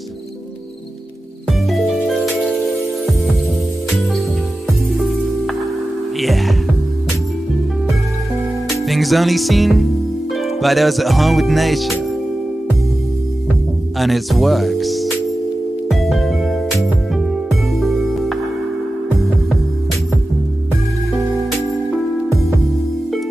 Yeah. Things only seen by those at home with nature and its works.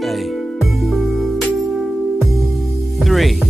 Hey. Three.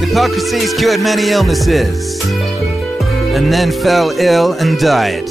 Hippocrates cured many illnesses and then fell ill and died.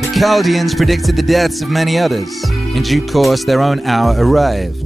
The Chaldeans predicted the deaths of many others. In due course, their own hour arrived.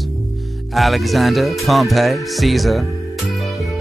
Alexander, Pompey, Caesar,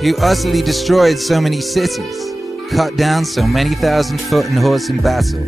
who utterly destroyed so many cities, cut down so many thousand foot and horse in battle.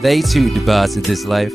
They too departed this life.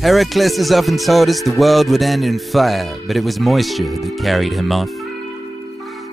Heracles has often told us the world would end in fire, but it was moisture that carried him off.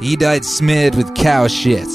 He died smeared with cow shit.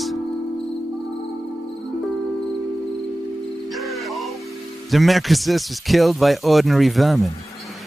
Democritus was killed by ordinary vermin,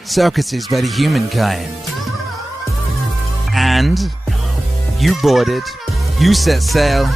Socrates by the humankind. And you boarded, you set sail,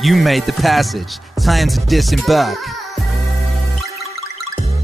you made the passage. Time to disembark.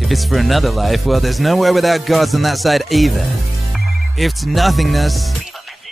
If it's for another life, well, there's nowhere without gods on that side either. If to nothingness,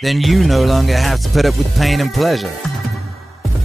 then you no longer have to put up with pain and pleasure.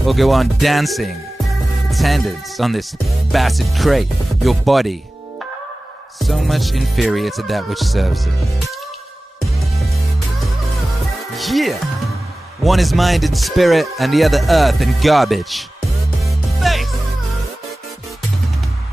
Or go on dancing, attendance on this battered crate, your body. So much inferior to that which serves it. Yeah! One is mind and spirit, and the other earth and garbage.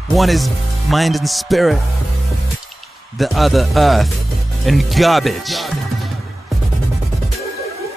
One is mind and spirit, the other earth and garbage.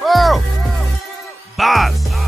Oh! Buzz!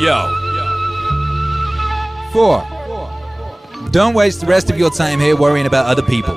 Yo. Four. Don't waste the rest of your time here worrying about other people.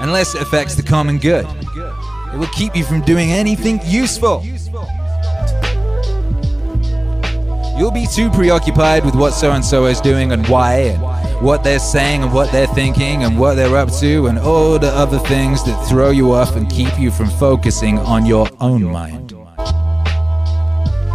Unless it affects the common good. It will keep you from doing anything useful. You'll be too preoccupied with what so and so is doing and why, and what they're saying and what they're thinking and what they're up to, and all the other things that throw you off and keep you from focusing on your own mind.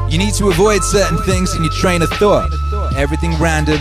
You need to avoid certain things in your train of thought. Everything random,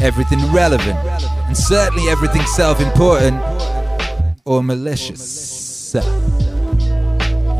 everything relevant, and certainly everything self important or malicious.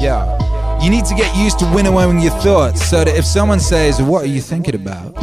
Yeah. You need to get used to winnowing your thoughts so that if someone says, What are you thinking about?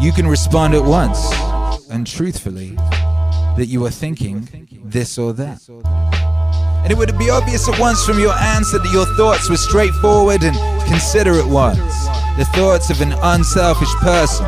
you can respond at once and truthfully that you are thinking this or that. And it would be obvious at once from your answer that your thoughts were straightforward and considerate ones. The thoughts of an unselfish person,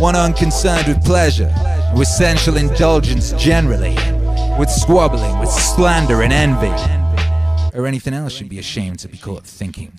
one unconcerned with pleasure, with sensual indulgence generally, with squabbling, with slander and envy, or anything else should be ashamed to be caught thinking.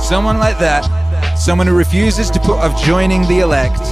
Someone like that, someone who refuses to put off joining the elect,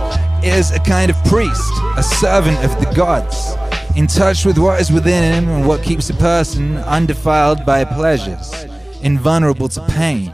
is a kind of priest, a servant of the gods, in touch with what is within him and what keeps a person undefiled by pleasures, invulnerable to pain.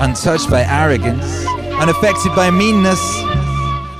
untouched by arrogance, unaffected by meanness,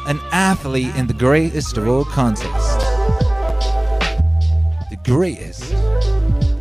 an athlete in the greatest of all contests. The greatest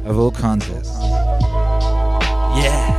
of all contests. Yeah.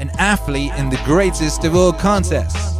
An athlete in the greatest of all contests.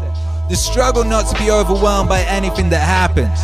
The struggle not to be overwhelmed by anything that happens,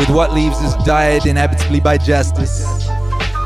with what leaves us died inevitably by justice.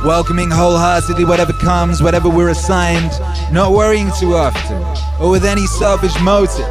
Welcoming wholeheartedly whatever comes, whatever we're assigned, not worrying too often, or with any selfish motive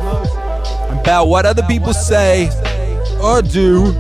about what other people say, or do,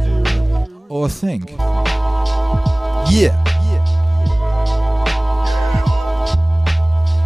or think. Yeah.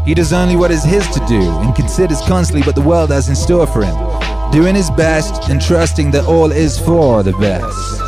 He does only what is his to do and considers constantly what the world has in store for him, doing his best and trusting that all is for the best.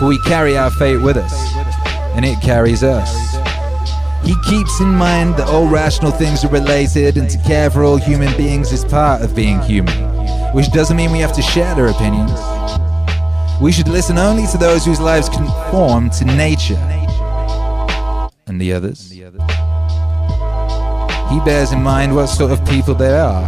For we carry our fate with us, and it carries us. He keeps in mind that all rational things are related, and to care for all human beings is part of being human, which doesn't mean we have to share their opinions. We should listen only to those whose lives conform to nature. And the others? He bears in mind what sort of people they are.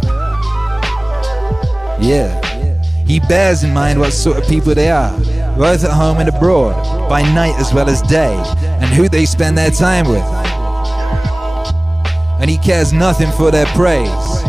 Yeah. He bears in mind what sort of people they are, both at home and abroad, by night as well as day, and who they spend their time with. And he cares nothing for their praise.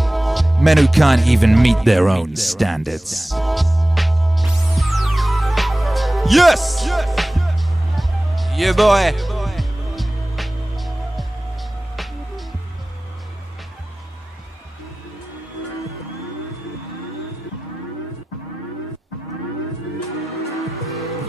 Men who can't even meet their own standards. Yes! Yeah, boy.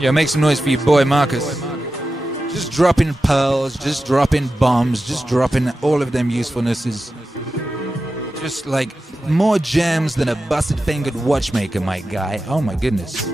Yeah, make some noise for your boy Marcus. Just dropping pearls, just dropping bombs, just dropping all of them usefulnesses. Just like more gems than a busted fingered watchmaker, my guy. Oh my goodness.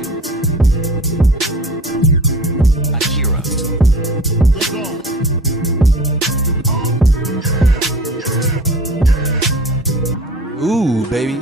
Ooh, baby.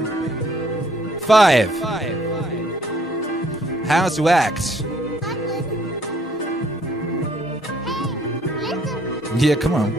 Five. How to act. Yeah, come on.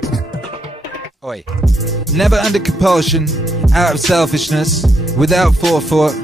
Oi. Never under compulsion, out of selfishness, without forethought,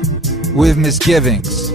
with misgivings.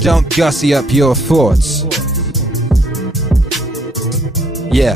Don't gussy up your thoughts. Yeah.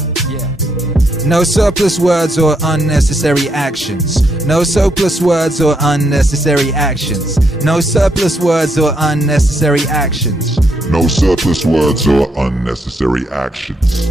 No surplus words or unnecessary actions. No surplus words or unnecessary actions. No surplus words or unnecessary actions. No surplus words or unnecessary actions.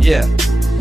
Yeah.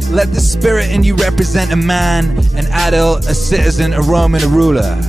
Let the spirit in you represent a man, an adult, a citizen, a Roman, a ruler.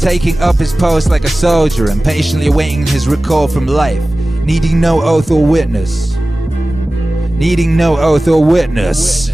Taking up his post like a soldier and patiently awaiting his recall from life, needing no oath or witness. Needing no oath or witness.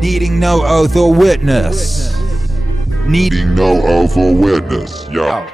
Needing no oath or witness. Needing no oath or witness. Yo.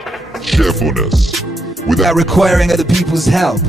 Cheerfulness. Without requiring other people's help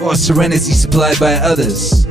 or serenity supplied by others.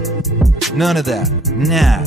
None of that. Nah.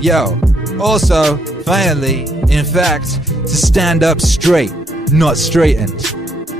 Yo. Also, finally, in fact, to stand up straight, not straightened.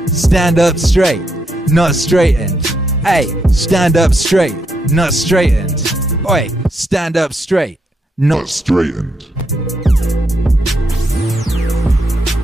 Stand up straight, not straightened. Hey, stand up straight, not straightened. Oi, stand up straight, not not straightened.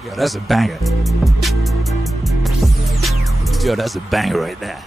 Yo, that's a banger. Yo, that's a banger right there.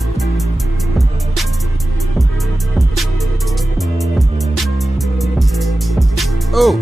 Oh.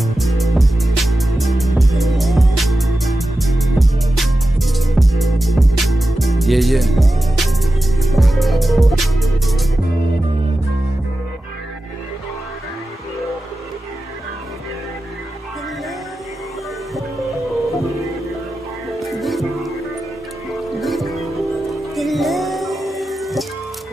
Yeah, yeah.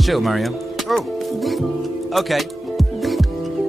Chill, Mario. Oh. Okay.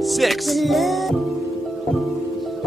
Six.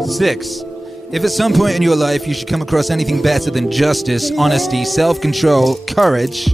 Six. If at some point in your life you should come across anything better than justice, honesty, self control, courage,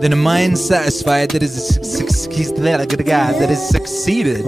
then a mind satisfied that is that is succeeded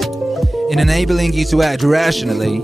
in enabling you to act rationally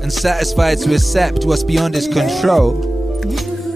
and satisfied to accept what's beyond its control,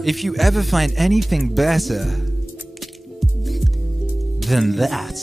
if you ever find anything better than that,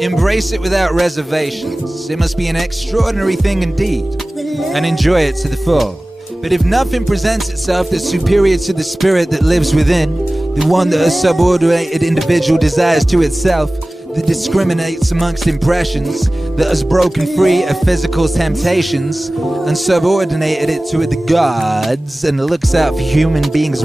embrace it without reservations. It must be an extraordinary thing indeed. And enjoy it to the full. But if nothing presents itself that's superior to the spirit that lives within, the one that a subordinated individual desires to itself, that discriminates amongst impressions, that has broken free of physical temptations and subordinated it to the gods and looks out for human beings'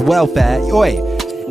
welfare, oi,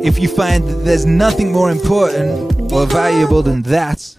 if you find that there's nothing more important or valuable than that,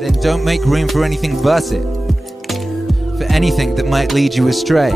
then don't make room for anything but it. For anything that might lead you astray,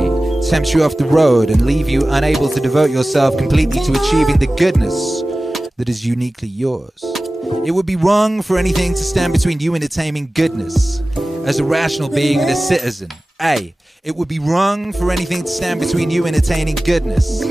tempt you off the road, and leave you unable to devote yourself completely to achieving the goodness that is uniquely yours. It would be wrong for anything to stand between you and attaining goodness as a rational being and a citizen. A. It would be wrong for anything to stand between you and attaining goodness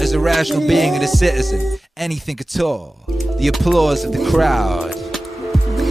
as a rational being and a citizen. Anything at all. The applause of the crowd.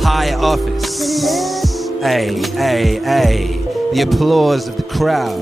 High office. A, A, A. The applause of the crowd.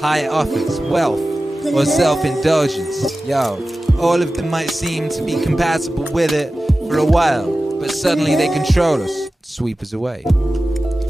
High office, wealth, or self indulgence. Yo, all of them might seem to be compatible with it for a while, but suddenly they control us, sweep us away.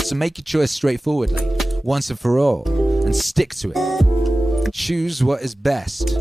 So make your choice straightforwardly, once and for all, and stick to it. Choose what is best.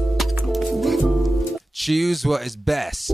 Choose what is best.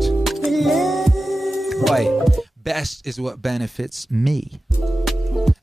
Wait, best is what benefits me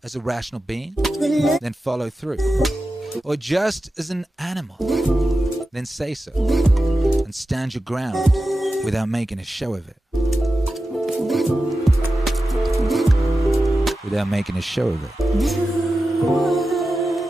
as a rational being, then follow through. Or just as an animal, then say so and stand your ground without making a show of it. Without making a show of it.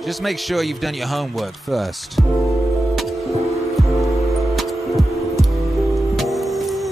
Just make sure you've done your homework first.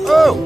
Oh!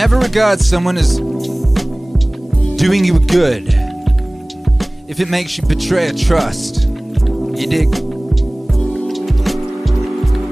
Never regard someone as doing you good if it makes you betray a trust. You dig?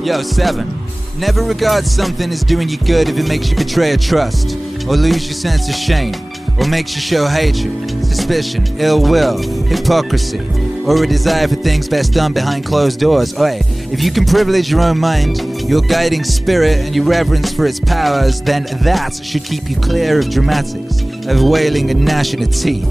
Yo, seven. Never regard something as doing you good if it makes you betray a trust, or lose your sense of shame, or makes you show hatred, suspicion, ill will, hypocrisy, or a desire for things best done behind closed doors. Oi, if you can privilege your own mind, your guiding spirit, and your reverence for its powers, then that should keep you clear of dramatics, of wailing and gnashing of teeth.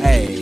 Hey,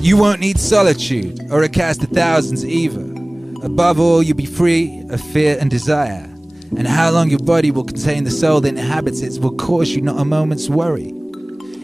you won't need solitude or a cast of thousands either. Above all, you'll be free of fear and desire. And how long your body will contain the soul that inhabits it will cause you not a moment's worry.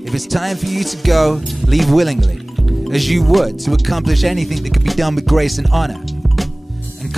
If it's time for you to go, leave willingly, as you would to accomplish anything that could be done with grace and honor.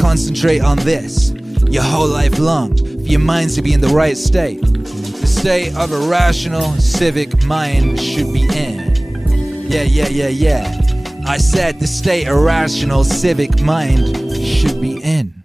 Concentrate on this your whole life long, for your mind to be in the right state. The state of a rational, civic mind should be in. Yeah, yeah, yeah, yeah. I said the state a rational, civic mind should be in.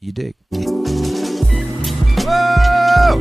You dig? Whoa!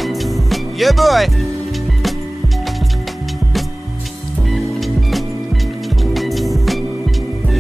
Yeah, boy!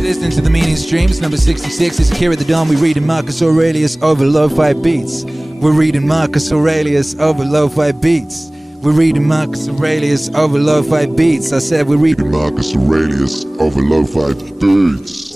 Listening to the meaning streams, number 66 is here at the dawn. We're reading Marcus Aurelius over lo-fi beats. We're reading Marcus Aurelius over lo-fi beats. We're reading Marcus Aurelius over lo-fi beats. I said we're reading Marcus Aurelius over lo-fi beats. Beats.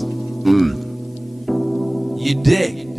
You dig?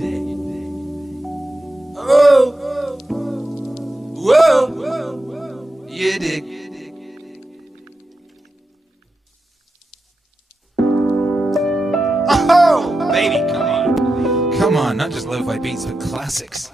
Baby, come on, come on! Not just lo-fi beats, but classics.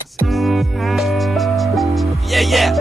Yeah, yeah.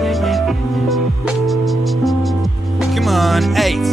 Come on, eight.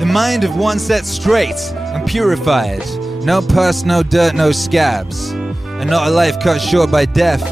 The mind of one set straight and purified. No pus, no dirt, no scabs. And not a life cut short by death.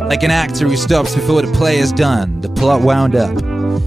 Like an actor who stops before the play is done, the plot wound up.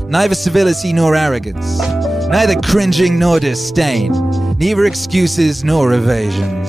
neither civility nor arrogance, neither cringing nor disdain, neither excuses nor evasions,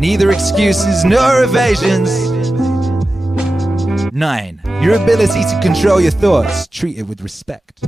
neither excuses nor evasions. Nine, your ability to control your thoughts, treat it with respect.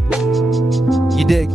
You dig?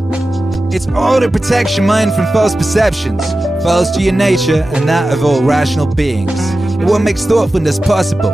It's all to protect your mind from false perceptions, false to your nature and that of all rational beings. It's what makes thoughtfulness possible.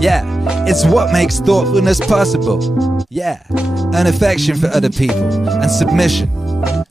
Yeah, it's what makes thoughtfulness possible. Yeah, an affection for other people and submission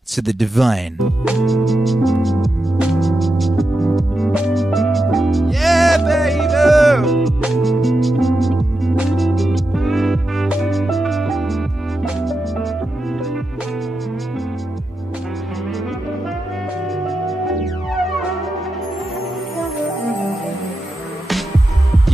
to the divine.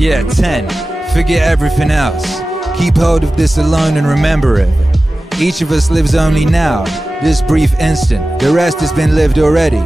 Yeah, 10. Forget everything else. Keep hold of this alone and remember it. Each of us lives only now, this brief instant. The rest has been lived already,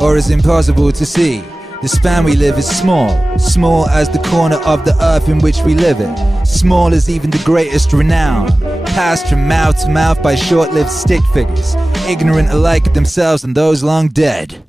or is impossible to see. The span we live is small, small as the corner of the earth in which we live it. Small as even the greatest renown, passed from mouth to mouth by short lived stick figures, ignorant alike of themselves and those long dead.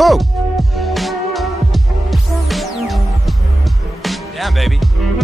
Oh! Damn, baby. I'm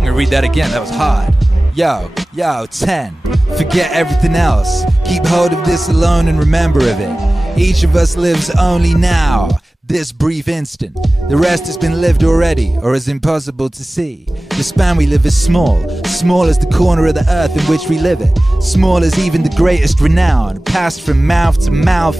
gonna read that again. That was hard. Yo, yo, 10. Forget everything else. Keep hold of this alone and remember of it. Each of us lives only now, this brief instant. The rest has been lived already, or is impossible to see. The span we live is small, small as the corner of the earth in which we live it. Small as even the greatest renown, passed from mouth to mouth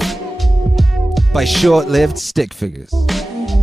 by short lived stick figures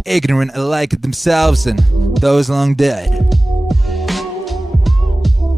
ignorant alike themselves and those long dead.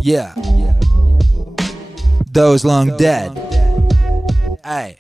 Yeah. Those long dead. Aye.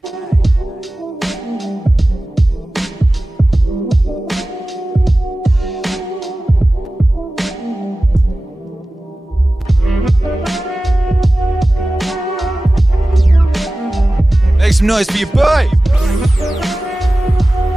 Make some noise for your boy.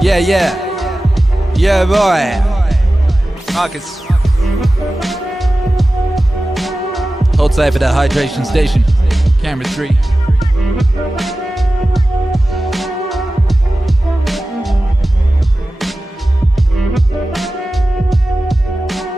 Yeah, yeah. Yeah, boy. Marcus. Hold tight for that hydration station. Camera three.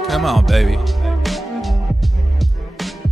Come on, baby.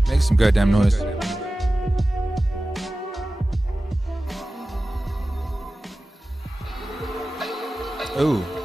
Make some goddamn noise. Ooh.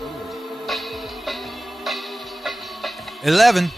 11.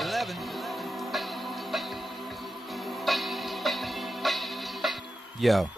Yo.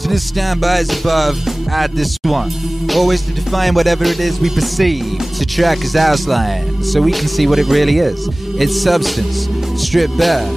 To this standby is above, add this one. Always to define whatever it is we perceive, to track its outline, so we can see what it really is. Its substance, stripped bare,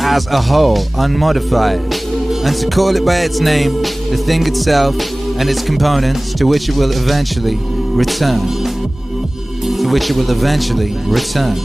as a whole, unmodified. And to call it by its name, the thing itself, and its components, to which it will eventually return. Which it will eventually return.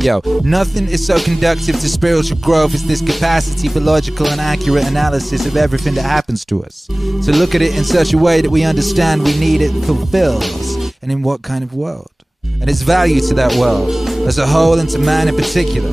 Yo, nothing is so conductive to spiritual growth as this capacity for logical and accurate analysis of everything that happens to us. To look at it in such a way that we understand we need it fulfills, and in what kind of world. And its value to that world, as a whole and to man in particular,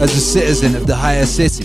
as a citizen of the higher city,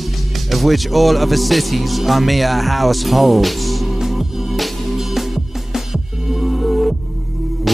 of which all other cities are mere households.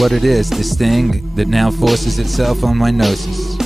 What it is, this thing that now forces itself on my notice.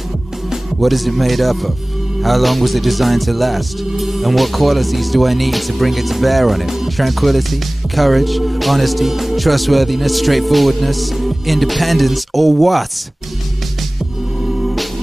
What is it made up of? How long was it designed to last? And what qualities do I need to bring it to bear on it? Tranquility, courage, honesty, trustworthiness, straightforwardness, independence, or what?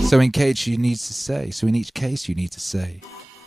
So in case you need to say, so in each case you need to say,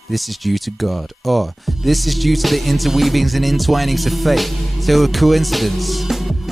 this is due to God, or this is due to the interweavings and entwinings of fate, to a coincidence,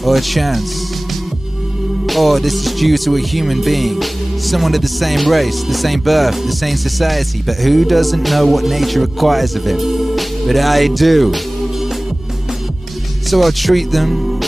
or a chance, or this is due to a human being, someone of the same race, the same birth, the same society, but who doesn't know what nature requires of him? But I do. So I'll treat them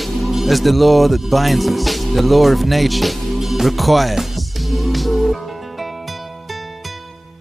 as the law that binds us, the law of nature requires,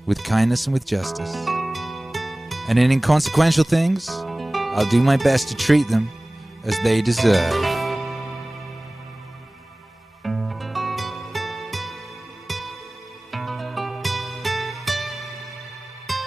with kindness and with justice. And in inconsequential things, I'll do my best to treat them as they deserve.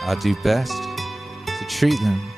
I'll do best to treat them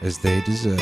as they deserve.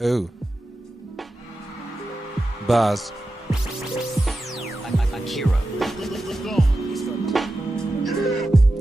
Oh. Bars. Akira.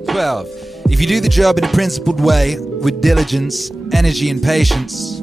12. If you do the job in a principled way, with diligence, energy, and patience,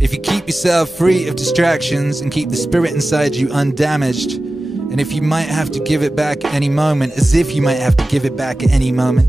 if you keep yourself free of distractions and keep the spirit inside you undamaged, and if you might have to give it back at any moment, as if you might have to give it back at any moment,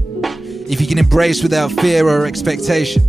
if you can embrace without fear or expectation,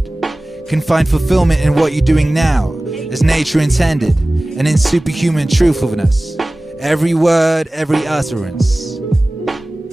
can find fulfillment in what you're doing now, as nature intended, and in superhuman truthfulness, every word, every utterance,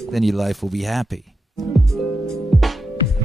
then your life will be happy.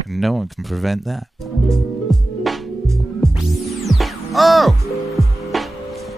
No one can prevent that. Oh!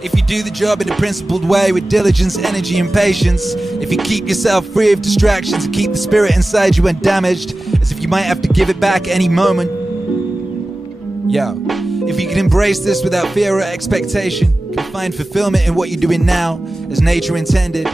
If you do the job in a principled way with diligence, energy, and patience, if you keep yourself free of distractions and keep the spirit inside you undamaged, as if you might have to give it back any moment. Yo, if you can embrace this without fear or expectation, can find fulfillment in what you're doing now, as nature intended,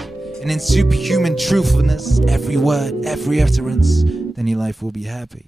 and in superhuman truthfulness, every word, every utterance, then your life will be happy.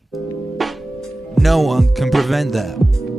No one can prevent that.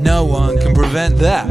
No one can prevent that.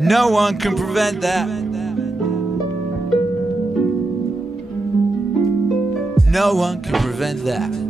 No one can prevent that. No one can prevent that.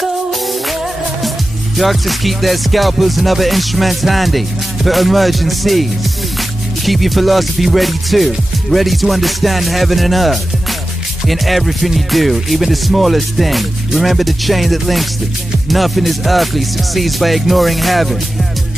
Going on. Doctors keep their scalpels and other instruments handy for emergencies. Keep your philosophy ready too, ready to understand heaven and earth. In everything you do, even the smallest thing, remember the chain that links them. Nothing is earthly succeeds by ignoring heaven.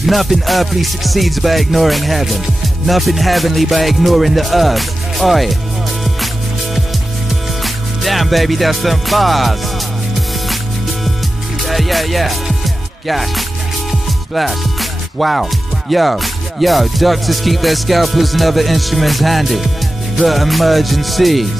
Nothing earthly succeeds by ignoring heaven. Nothing heavenly by ignoring the earth. Oi. Damn, baby, that's some bars. Yeah, yeah, yeah. Gosh. Splash. Wow. Yo, yo, doctors keep their scalpels and other instruments handy for emergencies.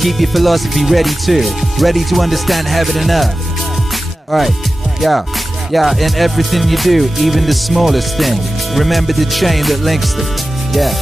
Keep your philosophy ready too, ready to understand heaven and earth. Alright, yeah, yeah, in everything you do, even the smallest thing, remember the chain that links them. Yeah,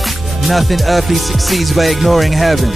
nothing earthly succeeds by ignoring heaven.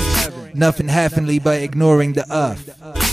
nothing heavenly by ignoring the earth.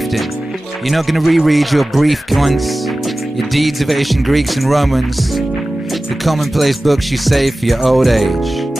Drifting. You're not gonna reread your brief cons, your deeds of ancient Greeks and Romans, the commonplace books you save for your old age.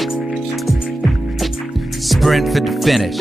Sprint for the finish.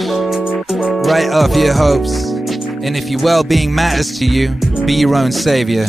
Write off your hopes, and if your well being matters to you, be your own savior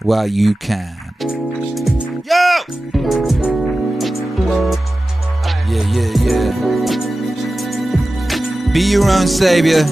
while you can. Yo! Yeah, yeah, yeah. Be your own savior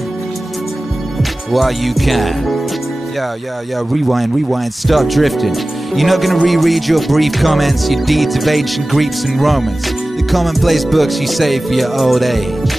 while you can. Yeah, yeah, yeah. Rewind, rewind. Stop drifting. You're not gonna reread your brief comments, your deeds of ancient Greeks and Romans, the commonplace books you save for your old age.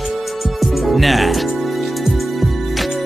Nah.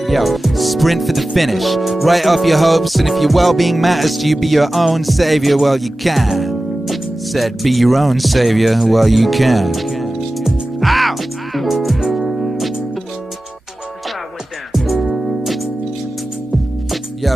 Yo, sprint for the finish. Write off your hopes, and if your well being matters to you, be your own savior while you can. Said, be your own savior while you can.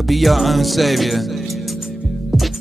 Be your own savior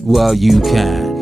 while you can.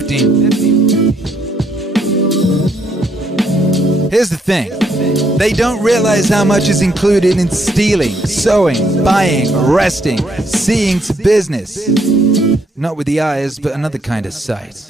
15. Here's the thing they don't realize how much is included in stealing, sewing, buying, resting, seeing to business. Not with the eyes, but another kind of sight.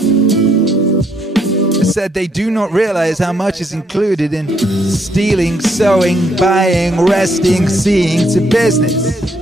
I said they do not realize how much is included in stealing, sewing, buying, resting, seeing to business.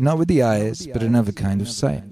Not with the eyes, but another kind of sight.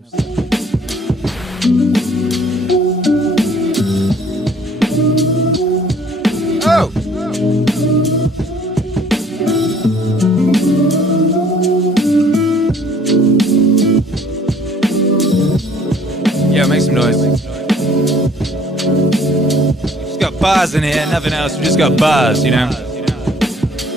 Bars in here, nothing else. We just got bars, you know.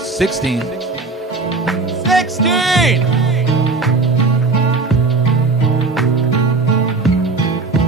Sixteen. Sixteen.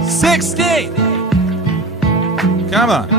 Sixteen. Come on.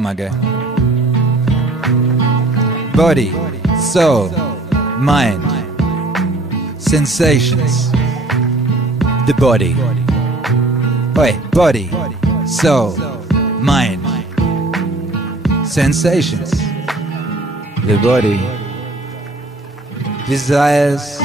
My guy. Body, soul, mind, sensations. The body. Oi, body, soul, mind, sensations. The body desires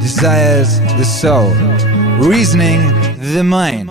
desires the soul, reasoning the mind.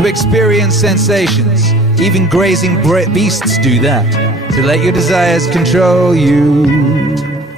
To experience sensations, even grazing beasts do that. To let your desires control you,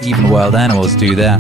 even wild animals do that.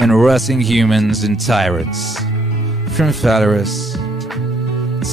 And rustling humans and tyrants, from Phalaris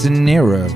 to Nero.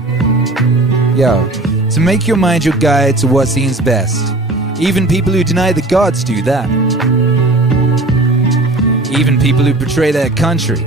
Yo, to make your mind your guide to what seems best. Even people who deny the gods do that. Even people who betray their country.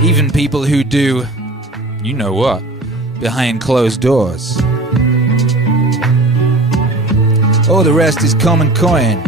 Even people who do, you know what, behind closed doors. All the rest is common coin.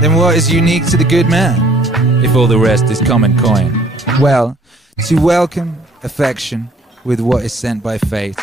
Then what is unique to the good man? If all the rest is common coin. Well, to welcome affection with what is sent by fate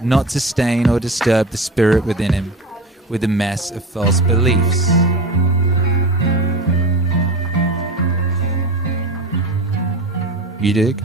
not to stain or disturb the spirit within him with a mess of false beliefs. You dig?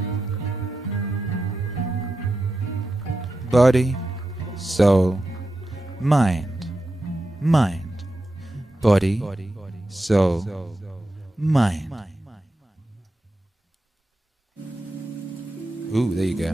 Body, soul, mind, mind, body, soul, mind. Ooh, there you go.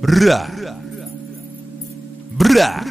Brah. Brah.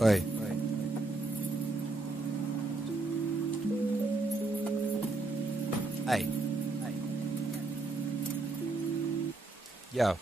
Oi. Hey. Yo.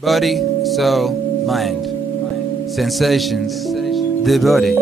Body, soul, mind. Sensations. The body.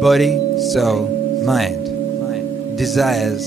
Body, soul, mind. Desires.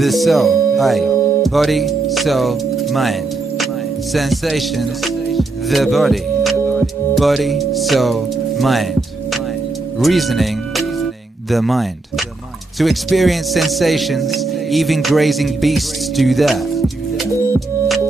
The soul. Aye. Body, soul, mind. Sensations. The body. Body, soul, mind. Reasoning. The mind. To experience sensations, even grazing beasts do that.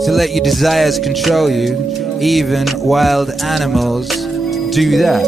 To let your desires control you, even wild animals do that.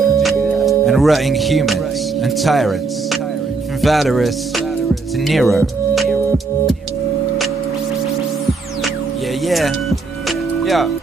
And rutting humans and tyrants. From Phalaris to Nero. Yeah, yeah. Yeah.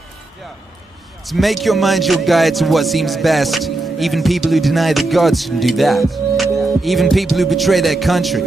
To make your mind your guide to what seems best. Even people who deny the gods can do that. Even people who betray their country.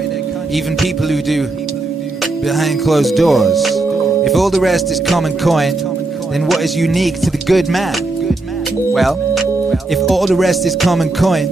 Even people who do behind closed doors. If all the rest is common coin, then what is unique to the good man? Well, if all the rest is common coin,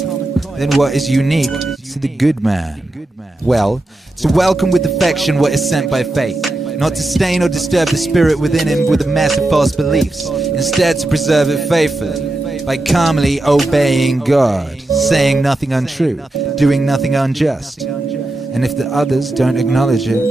then what is unique to the good man? Well, to welcome with affection what is sent by fate, not to stain or disturb the spirit within him with a mass of false beliefs, instead to preserve it faithfully, by calmly obeying God, saying nothing untrue, doing nothing unjust. And if the others don't acknowledge it,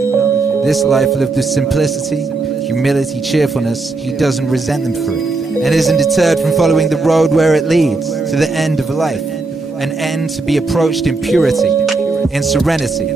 this life lived with simplicity, humility, cheerfulness, he doesn't resent them for it, and isn't deterred from following the road where it leads to the end of life, an end to be approached in purity, in serenity,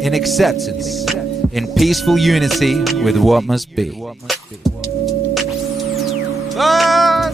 in acceptance, in peaceful unity with what must be. Ah!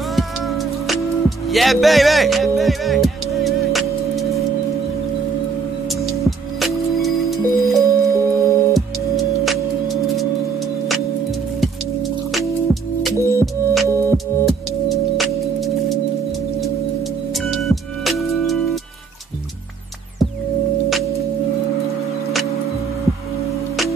Yeah, baby! Yeah,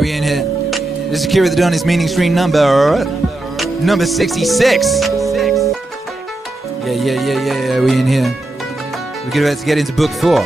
we in here. This is Akira the Don, his meaning stream number number 66. Yeah, yeah, yeah, yeah, yeah, we in here. We're about to get into book four.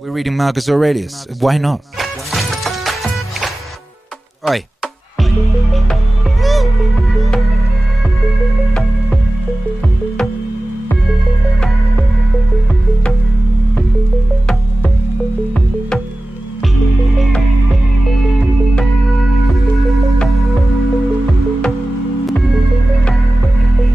We're reading Marcus Aurelius. Why not?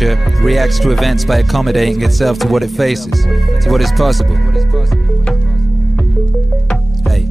Nature, reacts to events by accommodating itself to what it faces, to what is possible. Hey.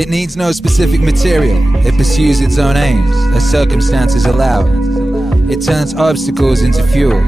It needs no specific material. It pursues its own aims, as circumstances allow. It turns obstacles into fuel.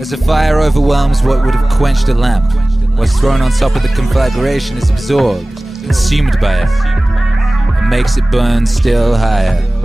As a fire overwhelms what would have quenched a lamp, what's thrown on top of the conflagration is absorbed, consumed by it, and makes it burn still higher.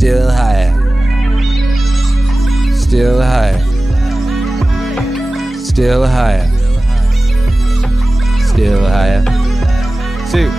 Still higher. Still higher. Still higher. Still higher. Two.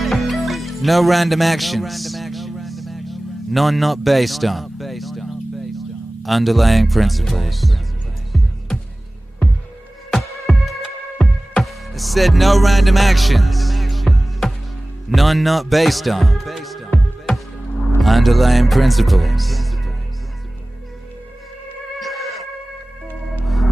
No random actions. None not based on underlying principles. I said no random actions. None not based on underlying principles.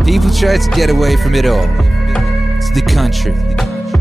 People try to get away from it all. To the country,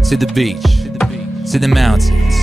to the beach, to the mountains.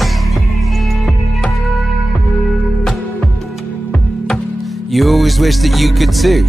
You always wish that you could too,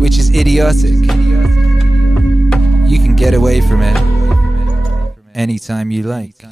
which is idiotic. You can get away from it anytime you like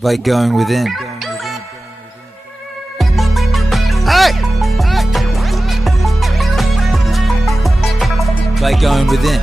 by going within. Going within.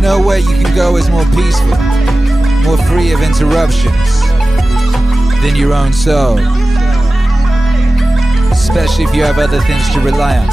Nowhere you can go is more peaceful, more free of interruptions than your own soul. Especially if you have other things to rely on.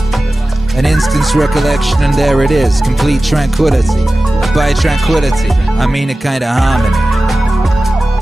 An instant's recollection, and there it is complete tranquility. By tranquility, I mean a kind of harmony.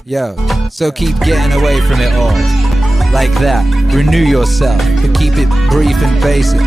Yo, so keep getting away from it all. Like that. Renew yourself, but keep it brief and basic.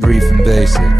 Brief and basic.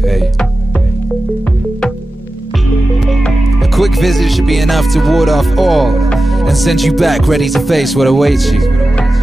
Hey. A quick visit should be enough to ward off all and send you back ready to face what awaits you.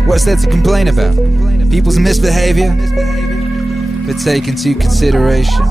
What's there to complain about? People's misbehavior? But take into consideration.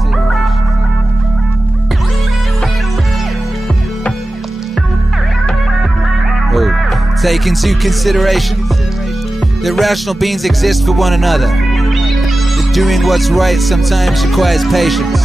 Oh, take into consideration that rational beings exist for one another. That doing what's right sometimes requires patience.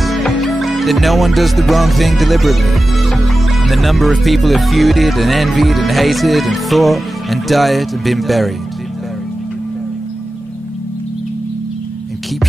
That no one does the wrong thing deliberately. And the number of people have feuded and envied and hated and fought and died and been buried.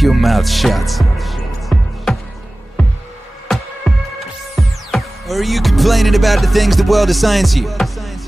Your mouth shut. Or are you complaining about the things the world assigns you?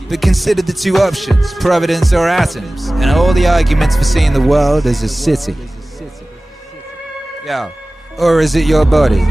But consider the two options, providence or atoms, and all the arguments for seeing the world as a city. Yeah. Or is it your body?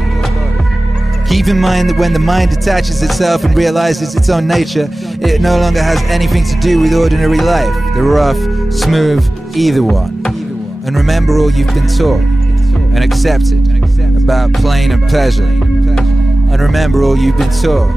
Keep in mind that when the mind detaches itself and realizes its own nature, it no longer has anything to do with ordinary life, the rough, smooth, either one. And remember all you've been taught and accept it about pain and pleasure. And remember all you've been taught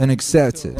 and accepted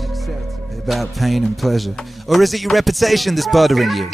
about pain and pleasure. Or is it your reputation that's bothering you?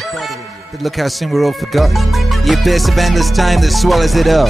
But look how soon we're all forgotten. The abyss of endless time that swallows it all.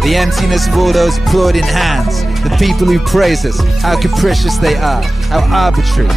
The emptiness of all those applauding hands. The people who praise us, how capricious they are, how arbitrary.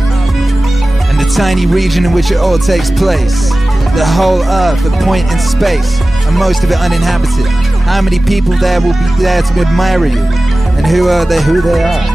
The tiny region in which it all takes place. The whole earth, a point in space, and most of it uninhabited. How many people there will be there to admire you? And who are they? Who they are?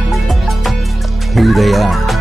Who they are.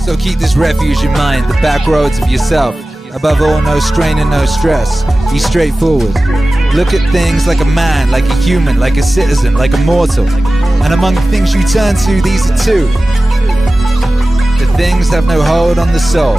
So keep this refuge in mind, the back roads of yourself. Above all, no strain and no stress. Be straightforward. Look at things like a man, like a human, like a citizen, like a mortal. And among the things you turn to, these are two. Things have no hold on the soul.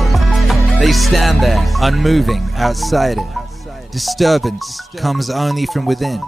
They stand there, unmoving, outside it. Disturbance comes only from within,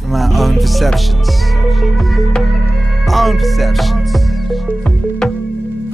from our own perceptions. Own perceptions.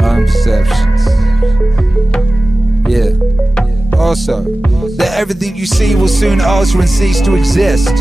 Own perceptions. Yeah. Also, that everything you see will soon alter and cease to exist.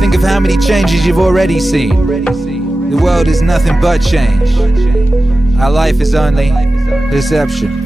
Think of how many changes you've already seen. The world is nothing but change. Our life is only perception.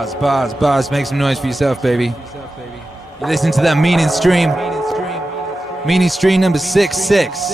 Bars, bars, bars. Make some noise for yourself, baby. You listen to that meaning stream. Meaning stream number six six.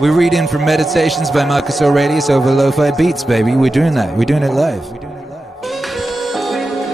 We're reading from Meditations by Marcus Aurelius over lo-fi beats, baby. We're doing that. We're doing it live.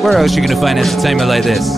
Where else are you gonna find entertainment like this?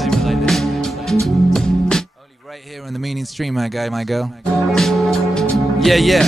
Only right here on the meaning stream, my guy, my girl. Yeah, yeah.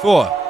Four.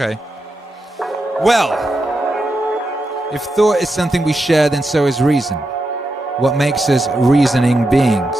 Okay. Well, if thought is something we share, then so is reason. What makes us reasoning beings?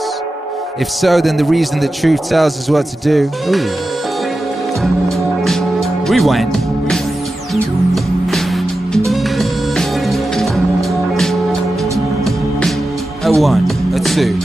If so, then the reason that truth tells us what to do. Ooh. Rewind. A one, a two.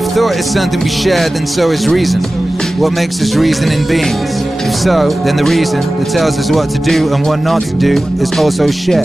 If thought is something we share, then so is reason. What makes us reasoning beings? If so, then the reason that tells us what to do and what not to do is also shared.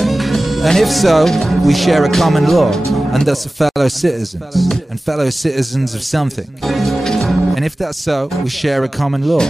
And if so, we share a common law, and thus fellow citizens, and fellow citizens of something. And if that's so, we share a common law,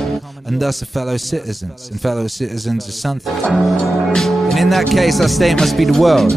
and thus fellow citizens, and fellow citizens of something. And in that case, our state must be the world.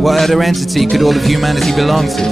What other entity could all of humanity belong to?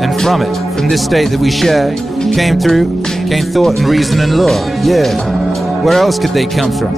And from it, from this state that we share, came through, came thought and reason and law. Yeah. Where else could they come from?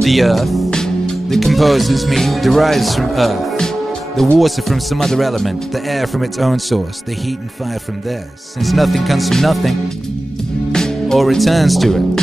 The earth that composes me derives from earth. The water from some other element, the air from its own source, the heat and fire from theirs. Since nothing comes from nothing, or returns to it.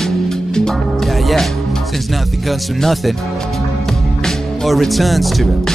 Yeah, yeah. Since nothing comes from nothing, or returns to it.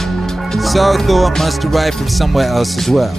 So thought must derive from somewhere else as well.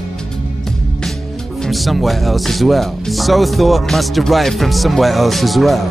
Somewhere else as well. So thought must derive from somewhere else as well.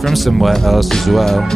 From somewhere else as well.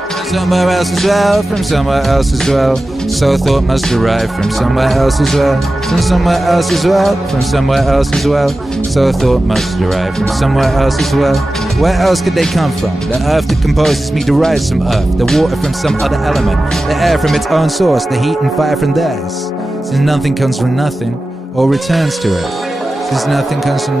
From somewhere else as well. From somewhere else as well. So thought must derive from somewhere else as well. From somewhere else as well. From somewhere else as well. So thought must derive from somewhere else as well. Where else could they come from? The earth that composes me derives from earth, the water from some other element, the air from its own source, the heat and fire from theirs. Since nothing comes from nothing or returns to it. Since nothing comes from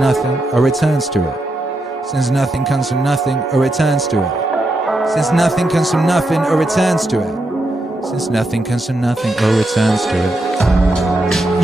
nothing or returns to it. Since nothing comes from nothing or returns to it. Since nothing comes from nothing or returns to it. Since nothing comes from nothing or returns to it.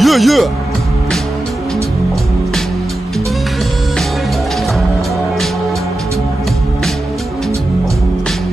Yeah, yeah.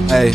Hey.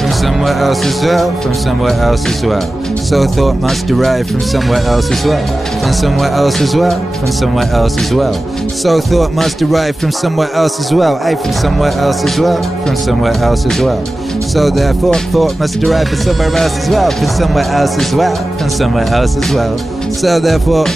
From somewhere else as well, from somewhere else as well. So thought must derive from somewhere else as well. From somewhere else as well, from somewhere else as well. So thought must derive from somewhere else as well. Hey, from somewhere else as well, from somewhere else as well. So therefore thought must derive from somewhere else as well, from somewhere else as well, from somewhere else as well. So therefore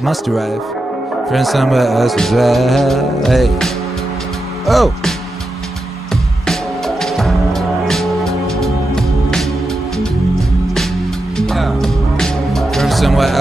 must derive from somewhere else as well. Hey. Oh.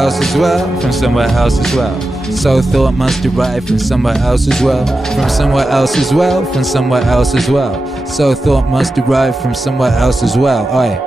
Else as well, from somewhere else as well. So thought must derive from somewhere else as well, from somewhere else as well, from somewhere else as well. So thought must derive from somewhere else as well. Oi.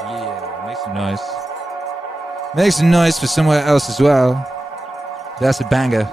Yeah, make some noise. Make some noise for somewhere else as well. That's a banger.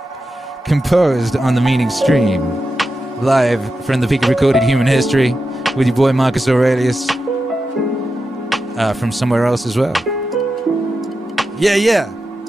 Composed on the meaning stream live from the peak of recorded human history with your boy Marcus Aurelius uh, from somewhere else as well. Yeah, yeah.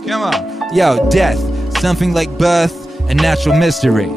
Come on. Yo, death, something like birth and natural mystery.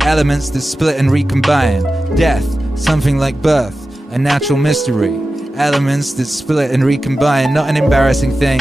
Elements that split and recombine. Death, something like birth and natural mystery. Elements that split and recombine. Not an embarrassing thing,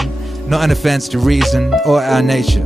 not an offense to reason or our nature.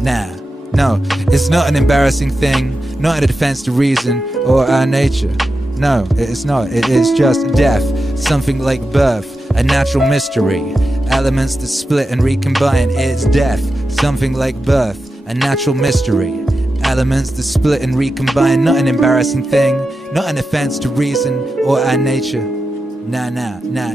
Nah. No, it's not an embarrassing thing, not a defense to reason or our nature. No, it's not. It is just death, something like birth, a natural mystery. Elements that split and recombine, it's death, something like birth, a natural mystery. Elements that split and recombine, not an embarrassing thing, not an offense to reason or our nature. Nah, nah, nah,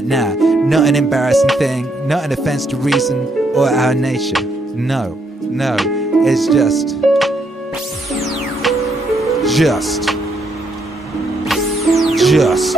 nah. Not an embarrassing thing, not an offense to reason or our nature. No, no. It's just. Just. Just.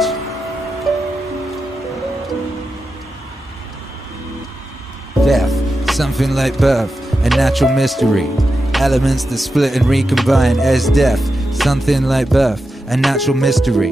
Death, something like birth, a natural mystery. Elements that split and recombine as death, something like birth, a natural mystery.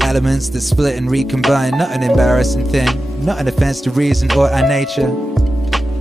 Elements that split and recombine, not an embarrassing thing, not an offense to reason or our nature.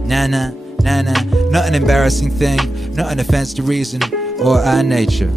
Nah. Nah, nah, not an embarrassing thing, not an offense to reason or our nature.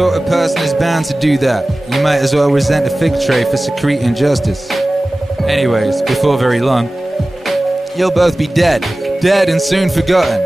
Sort of person is bound to do that. You might as well resent a fig tree for secreting justice. Anyways, before very long, you'll both be dead, dead and soon forgotten.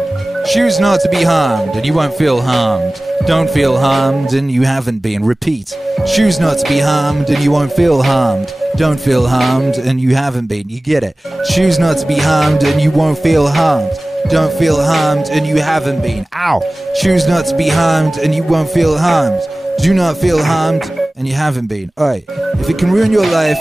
Choose not to be harmed, and you won't feel harmed. Don't feel harmed, and you haven't been. Repeat. Choose not to be harmed, and you won't feel harmed. Don't feel harmed, and you haven't been. You get it. Choose not to be harmed, and you won't feel harmed. Don't feel harmed, and you haven't been. Ow! Choose not to be harmed, and you won't feel harmed. Do not feel harmed, and you haven't been. Alright, if it can ruin your life.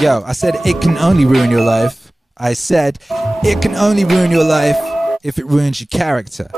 Yo, I said it can only ruin your life. I said it can only ruin your life if it ruins your character.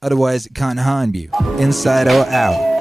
Otherwise, it can't harm you, inside or out.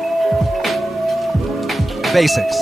Basics.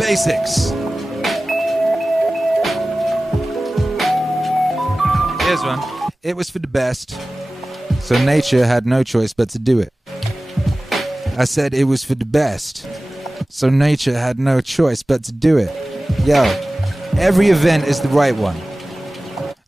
Basics. Here's one. It was for the best, so nature had no choice but to do it. I said it was for the best, so nature had no choice but to do it. Yo, every event is the right one.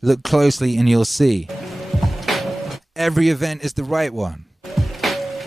Look closely and you'll see. Every event is the right one.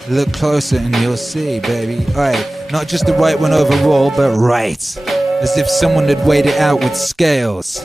Look closer and you'll see, baby. Alright, not just the right one overall, but right. As if someone had weighed it out with scales.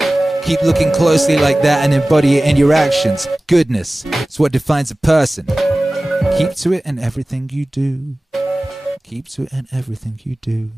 Keep looking closely like that and embody it in your actions. Goodness, it's what defines a person. Keep to it in everything you do. Keep to it in everything you do.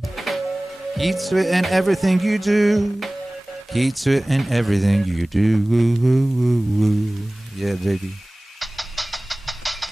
Keep to it in everything you do. Keep to it in everything you do. Yeah, baby.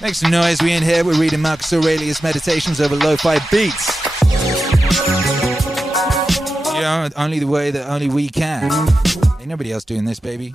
Make some noise. We in here. We're reading Marcus Aurelius Meditations over lo-fi beats. Know, only the way that only we can. Nobody else doing this, baby.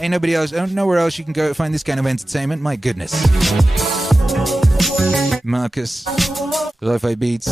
Ain't nobody else. Don't nowhere else you can go find this kind of entertainment. My goodness. Marcus, lo-fi beats.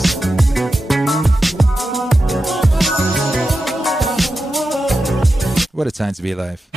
What a time to be alive.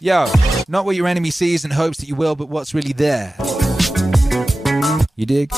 Yo, not what your enemy sees and hopes that you will, but what's really there. You dig?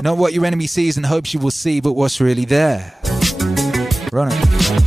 Not what your enemy sees and hopes you will see, but what's really there. Running.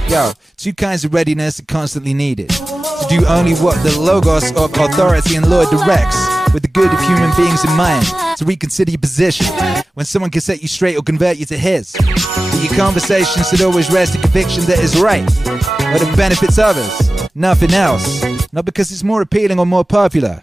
Yo, two kinds of readiness are constantly needed. To do only what the logos of authority and law directs, with the good of human beings in mind. To reconsider your position. When someone can set you straight or convert you to his. That your conversation should always rest in conviction that is right. Or that benefits others. Nothing else. Not because it's more appealing or more popular.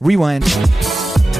Rewind.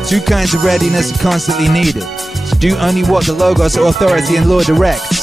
Two kinds of readiness are constantly needed. To do only what the logos or authority and law directs,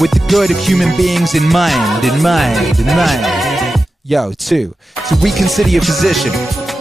with the good of human beings in mind, in mind, in mind. Yo, two, to reconsider your position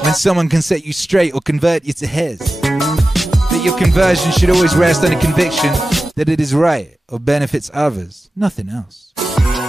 when someone can set you straight or convert you to his. That your conversion should always rest on a conviction that it is right or benefits others, nothing else.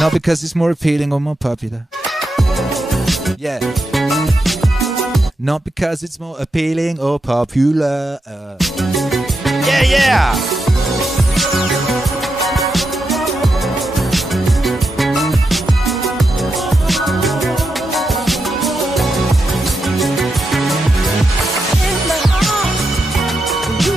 Not because it's more appealing or more popular. Yeah. Not because it's more appealing or popular. Yeah, yeah.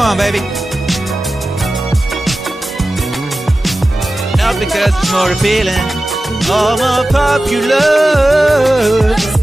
Go on, baby. Not because it's more appealing or more popular.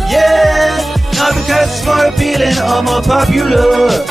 Yeah, not because it's more appealing or more popular.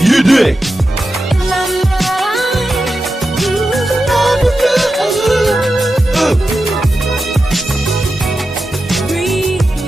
You dig?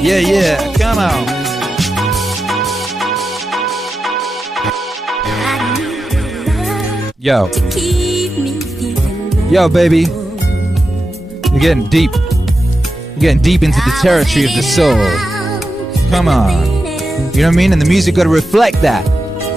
Yeah, yeah, come on. Yo, yo, baby. You're getting deep. You're getting deep into the territory of the soul. Come on. You know what I mean? And the music got to reflect that.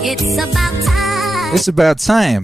It's about time. It's about time.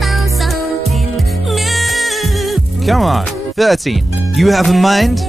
Come on. 13. You have a mind?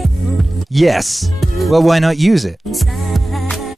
Yes. Well, why not use it?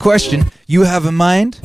Question. You have a mind?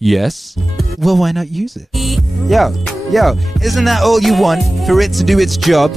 Yes. Well, why not use it? Yo, yo, isn't that all you want for it to do its job?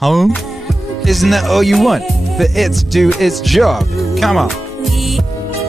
Huh? Isn't that all you want for it to do its job? Come on.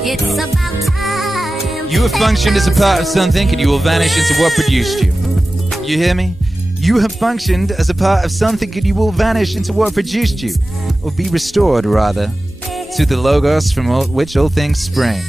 It's about time. You have functioned as a part of something and you will vanish into what produced you. You hear me? You have functioned as a part of something and you will vanish into what produced you. Or be restored, rather, to the logos from all, which all things spring.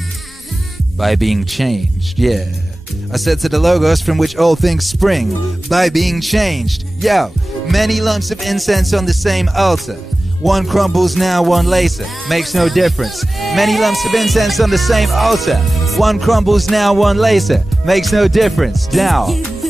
By being changed, yeah. I said to the logos from which all things spring. By being changed. Yo, many lumps of incense on the same altar. One crumbles now, one later. Makes no difference. Many lumps of incense on the same altar. One crumbles now, one later. Makes no difference. Now,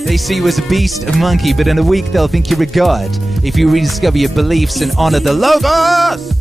they see you as a beast, a monkey, but in a week they'll think you're a god. If you rediscover your beliefs and honor the logos!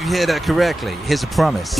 You hear that correctly. Here's a promise.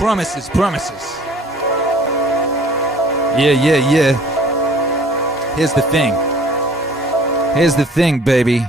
Promises, promises. Yeah, yeah, yeah. Here's the thing. Here's the thing, baby.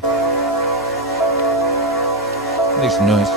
Make some noise.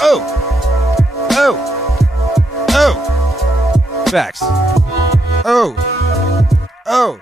Oh! Oh! Oh! Facts. Oh! Oh!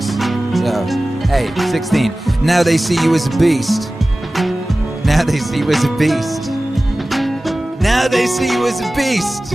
66. Yo. Hey, 16. Now they see you as a beast. Now they see you as a beast. Now they see you as a beast.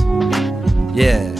Yeah.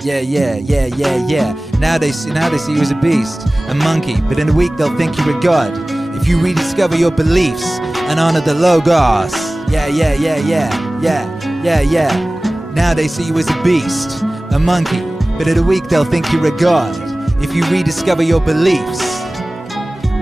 Yeah, yeah, yeah, yeah, yeah. Now they see now they see you as a beast, a monkey, but in a week they'll think you're a god. If you rediscover your beliefs and honor the logos. Yeah, yeah, yeah, yeah, yeah, yeah, yeah. Now they see you as a beast, a monkey, but in a week they'll think you're a god. If you rediscover your beliefs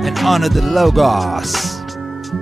and honor the logos.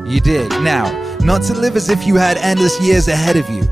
You dig. Now, not to live as if you had endless years ahead of you.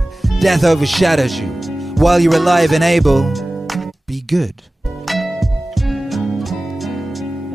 Death overshadows you. While you're alive and able, be good.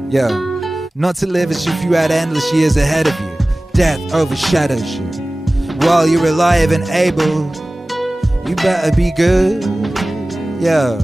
Yo, not to live as if you had endless years ahead of you. Death overshadows you. While you're alive and able, you better be good. Yo,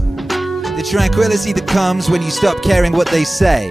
the tranquility that comes when you stop caring what they say,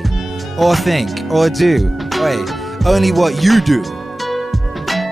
or think, or do. Wait, only what you do.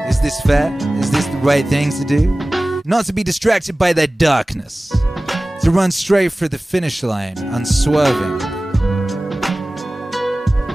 Is this fair? Is this the right things to do? Not to be distracted by their darkness. To run straight for the finish line, unswerving.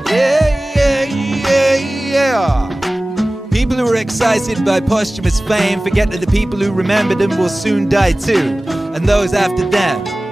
Yeah, yeah, yeah, yeah. People who are excited by posthumous fame forget that the people who remember them will soon die too, and those after them.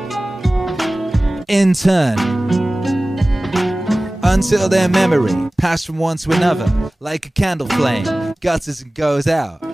In turn, until their memory passed from one to another, like a candle flame, gutters and goes out.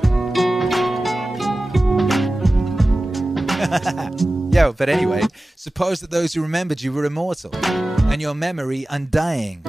Yo, but anyway, suppose that those who remembered you were immortal, and your memory undying.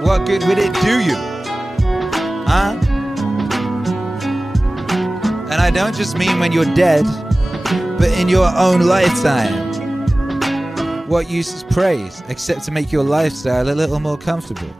What good would it do you? Huh? And I don't just mean when you're dead, but in your own lifetime. What use is praise except to make your lifestyle a little more comfortable?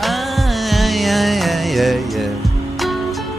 Ah, yeah, yeah, yeah, yeah.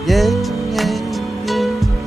Yeah,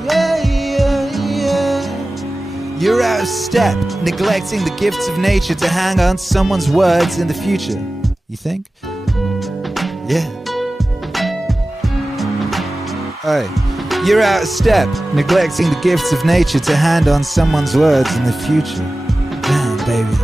yeah, yeah, yeah. You're out of step, neglecting the gifts of nature to hang on someone's words in the future. You think? Yeah. Hey, you're out of step, neglecting the gifts of nature to hand on someone's words in the future. Damn, baby.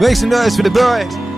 Make some noise for the boy.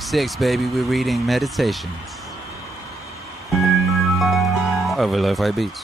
666, baby. We're reading Meditations over Lo Fi Beats.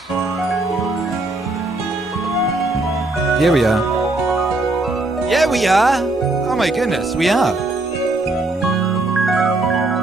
Here we are. Yeah, we are. Oh my goodness, we are.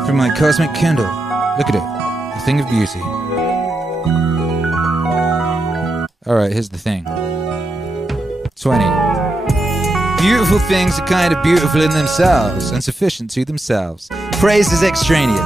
From my cosmic candle. Look at it. A thing of beauty. Alright, here's the thing. Beautiful things are kind of beautiful in themselves and sufficient to themselves. Praise is extraneous.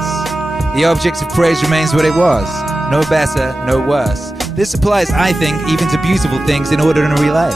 The object of praise remains what it was. No better, no worse. This applies, I think, even to beautiful things in ordinary life.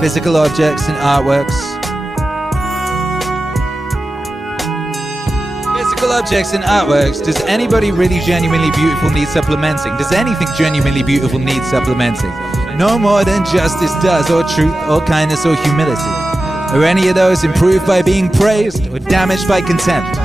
Physical objects and artworks. Physical objects and artworks. Does anybody really genuinely beautiful need supplementing? Does anything genuinely beautiful need supplementing? No more than justice does, or truth, or kindness, or humility. Are any of those improved by being praised or damaged by contempt?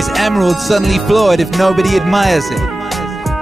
Is emerald suddenly flawed if nobody admires it?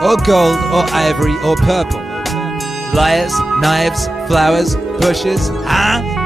Or gold, or ivory, or purple? Liars, knives, flowers, bushes, huh?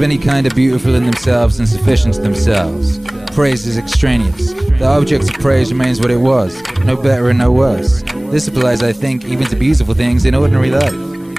Of any kind are beautiful in themselves and sufficient to themselves. Praise is extraneous. The object of praise remains what it was, no better and no worse. This applies, I think, even to beautiful things in ordinary life.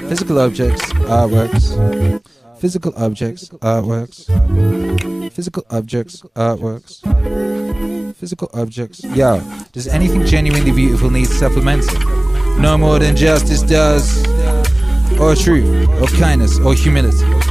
Physical objects, artworks. Physical objects, artworks. Physical objects, artworks. Physical objects. Yo, does anything genuinely beautiful need supplementing? No more than justice does, or truth, or kindness, or humility.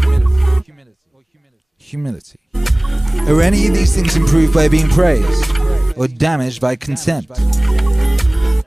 Humility. Are any of these things improved by being praised, or damaged by contempt?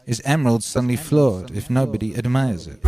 Is emerald suddenly flawed if nobody admires it?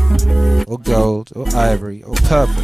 Or gold, or ivory, or purple?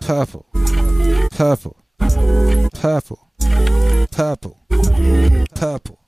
Purple. Purple. Purple. Purple. Purple.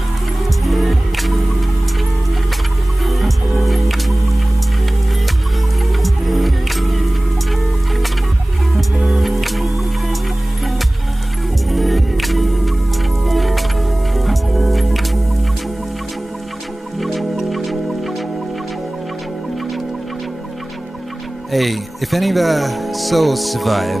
Hey, if any of our souls survive,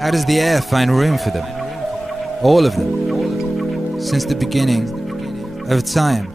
how does the air find room for them? All of them. Since the beginning of time.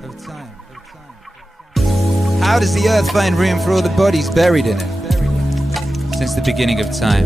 How does the earth find room for all the bodies buried in it? Since the beginning of time.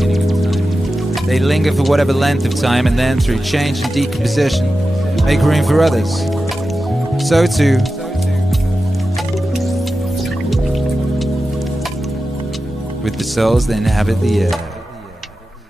They linger for whatever length of time and then, through change and decomposition, make room for others. So too, with the souls that inhabit the air.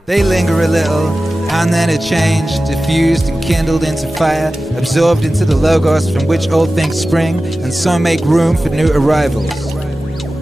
They linger a little, and then are changed, diffused and kindled into fire, absorbed into the logos from which all things spring, and so make room for new arrivals.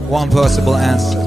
One possible answer.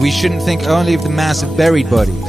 We shouldn't think only of the mass of buried bodies.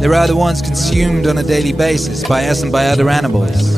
There are the ones consumed on a daily basis by us and by other animals.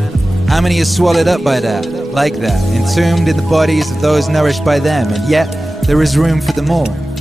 How many are swallowed up by that, like that, entombed in the bodies of those nourished by them, and yet there is room for them all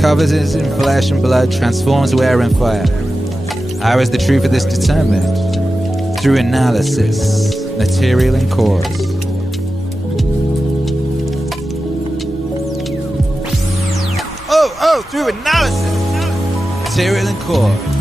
covers it in flesh and blood, transforms air and fire. How is the truth of this determined? Through analysis, material and cause. Oh, oh, through analysis, material and cause.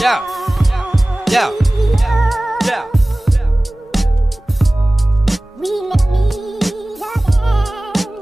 Yeah. Yeah. Yeah.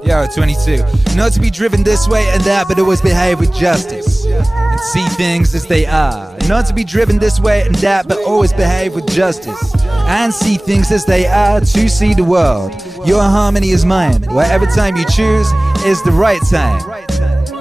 Yo, 22. Not to be driven this way and that, but always behave with justice and see things as they are. Not to be driven this way and that, but always behave with justice and see things as they are to see the world. Your harmony is mine. Whatever time you choose is the right time.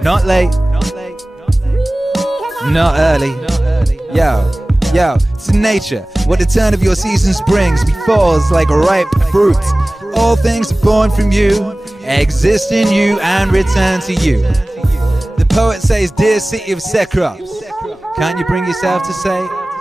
Not late, not early. Yo, yo, to nature. What the turn of your seasons brings befalls like ripe fruit. All things born from you, exist in you, and return to you. The poet says, Dear city of Cecrops, can't you bring yourself to say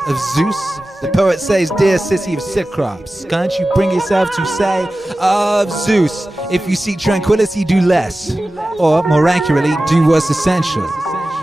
of Zeus? The poet says, Dear city of Cecrops, can't you bring yourself to say of Zeus? If you seek tranquility, do less. Or, more accurately, do what's essential.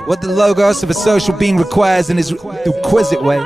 What the logos of a social being requires in his requisite way,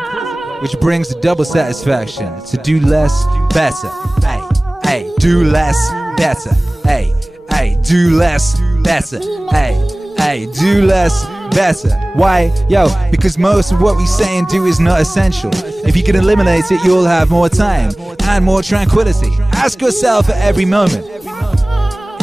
which brings the double satisfaction to do less better. Hey, hey, do less better. Hey, hey, do less better. Hey, hey, do less better. Why? Yo, because most of what we say and do is not essential. If you can eliminate it, you'll have more time and more tranquility. Ask yourself at every moment.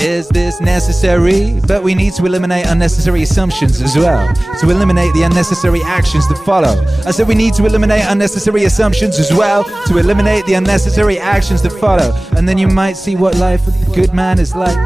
Is this necessary? But we need to eliminate unnecessary assumptions as well. To eliminate the unnecessary actions that follow. I said we need to eliminate unnecessary assumptions as well. To eliminate the unnecessary actions that follow. And then you might see what life with a good man is like.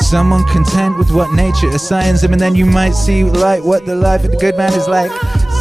Someone content with what nature assigns him. And then you might see like what the life of the good man is like.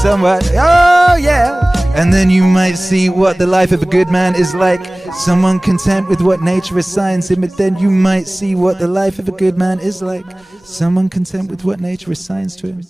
Someone, Oh, yeah. And then you might see what the life of a good man is like. Someone content with what nature assigns him, but then you might see what the life of a good man is like. Someone content with what nature assigns to him,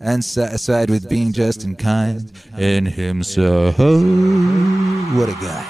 and satisfied with being just and kind in himself. What a guy.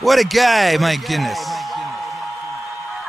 What a guy, my goodness.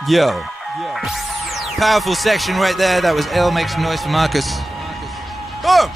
Yo. Powerful section right there. That was L. Make some noise for Marcus. Boom!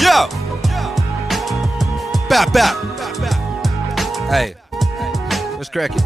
Yo! Bap, bap. Hey. What's cracking?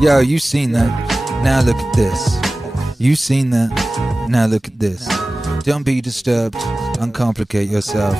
Yo, you seen that. Now look at this. You seen that. Now look at this. Don't be disturbed. Uncomplicate yourself.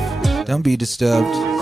Don't be disturbed.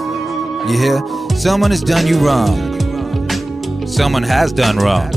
You hear? Someone has done you wrong. Someone has done wrong.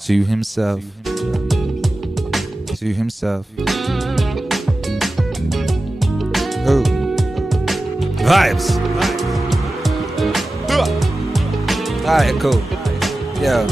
To himself. To himself. Oh. Vibes. Alright, cool. Yo.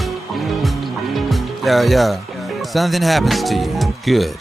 Yo, yo. Something happens to you. Good.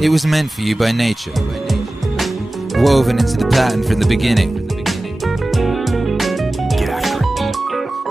It was meant for you by nature. Woven into the pattern from the beginning.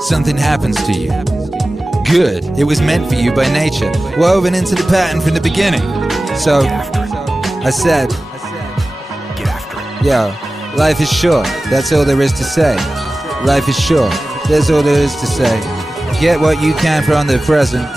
Something happens to you. Good. It was meant for you by nature. Woven into the pattern from the beginning. So, I said, Get after it. Yo, life is short. That's all there is to say. Life is short. That's all there is to say. Get what you can from the present.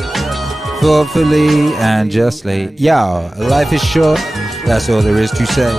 Thoughtfully and justly. Yo, life is short. That's all there is to say.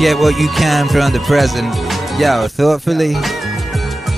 Get what you can from the present. Yo, thoughtfully.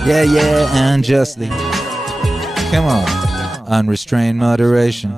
Yeah, yeah, and justly. Come on. Unrestrained moderation.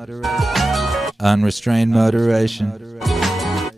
Unrestrained moderation.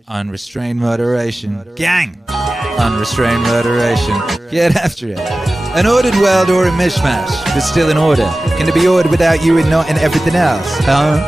Unrestrained moderation. Gang! Unrestrained moderation. Get after it. An ordered world or a mishmash, but still in order. Can it be ordered without you and not and everything else? Huh?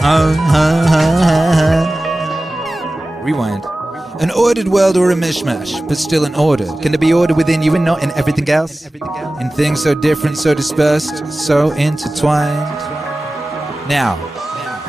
Huh? Huh? Huh? Huh? Rewind. An ordered world or a mishmash, but still an order. Can there be order within you and not in everything else? In things so different, so dispersed, so intertwined. Now,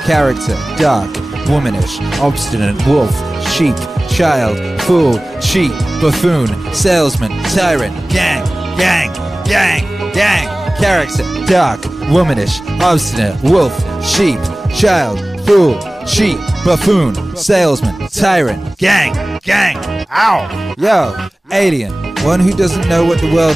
character, dark, womanish, obstinate, wolf, sheep, child, fool, cheat, buffoon, salesman, tyrant, gang, gang, gang, gang. Character, dark, womanish, obstinate, wolf, sheep, child, fool, cheat, buffoon, salesman, tyrant, gang, gang. Ow! Yo, alien, one who doesn't know what the world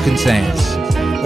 contains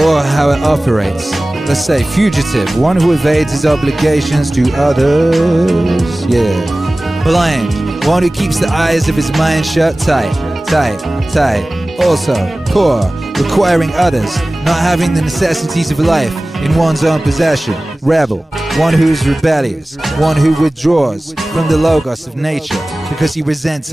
or how it operates. Let's say fugitive, one who evades his obligations to others. Yeah. Blind, one who keeps the eyes of his mind shut tight, tight, tight. Also, poor, requiring others, not having the necessities of life in one's own possession. Rebel, one who is rebellious, one who withdraws from the logos of nature because he resents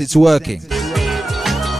its working.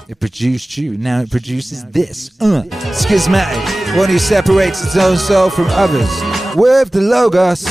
It produced you, now it produces this. Uh. Schismatic, one who separates its own soul from others. With the Logos,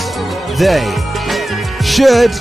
they should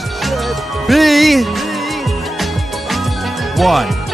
be one.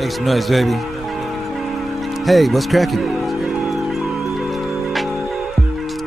Make some noise, baby. Hey, what's cracking?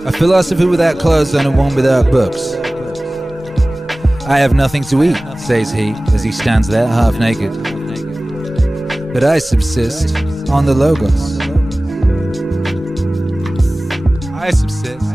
A philosopher without clothes and a one without books. I have nothing to eat, says he, as he stands there half naked. But I subsist on the Logos. I subsist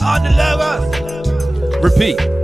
on the Logos. Repeat.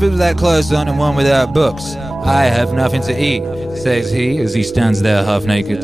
Philosopher without clothes on and one without books. I have nothing to eat, says he as he stands there half naked.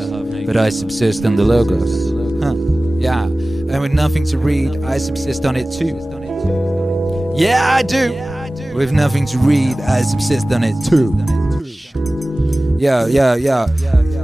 But I subsist on the logos. Huh. Yeah. And with nothing to read, I subsist on it too. Yeah, I do. With nothing to read, I subsist on it too. Yeah, yeah, yeah.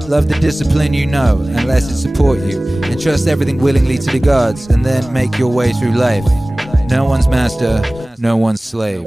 Love the discipline you know, and let it support you. And trust everything willingly to the gods, and then make your way through life. No one's master, no one's slave.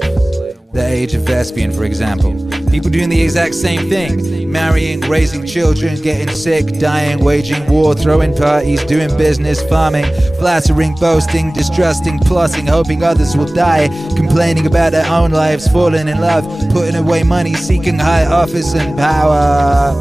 The age of Vespian, for example. People doing the exact same thing marrying, raising children, getting sick, dying, waging war, throwing parties, doing business, farming, flattering, boasting, distrusting, plotting, hoping others will die, complaining about their own lives, falling in love, putting away money, seeking high office and power.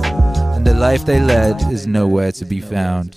And the life they led is nowhere to be found.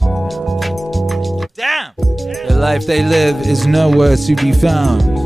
Damn! The life they live is nowhere to be found.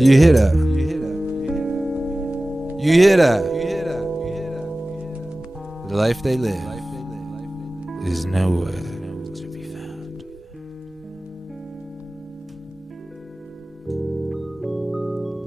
You hear that? You hear that? The life they live is nowhere to be found.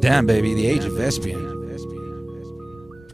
Damn, baby, the age of Vespian.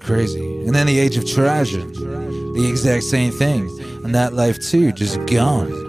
Crazy. And then the age of Trajan. The exact same thing. And that life too, just gone.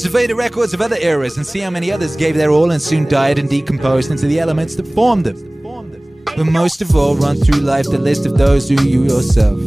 Survey the records of other eras and see how many others gave their all and soon died and decomposed into the elements that formed them. But most of all, run through life the list of those who you yourself.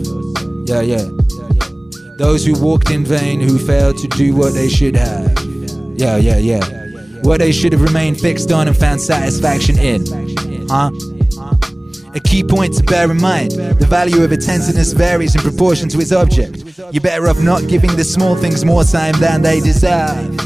Yeah, yeah. Those who walked in vain, who failed to do what they should have. Yeah, yeah, yeah. What they should have remained fixed on and found satisfaction in. Huh? A key point to bear in mind the value of attentiveness varies in proportion to its object. You're better off not giving the small things more time than they deserve.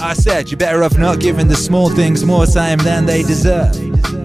I said, you're better off not giving the small things more time than they deserve.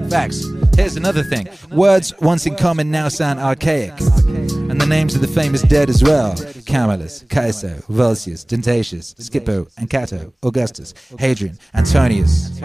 Facts. Here's another thing words once in common now sound archaic. And the names of the famous dead as well Camillus, Caeso, Volsius, Dentatius, Scipio, and Cato, Augustus, Hadrian, Antonius,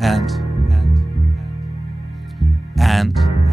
and and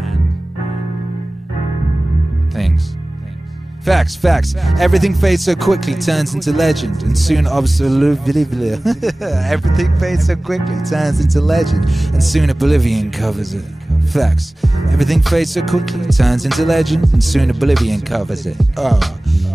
Facts, facts. Everything fades so quickly, turns into legend, and soon absolute. Everything fades so quickly, turns into legend, and soon oblivion covers it. Facts. Everything fades so quickly, turns into legend, and soon oblivion covers it. Oh.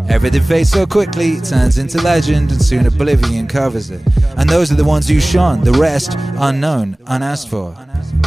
Everything fades so quickly, turns into legend, and soon oblivion covers it. And those are the ones who shone, the rest unknown, unasked for.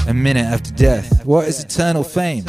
A minute after death. What is eternal fame?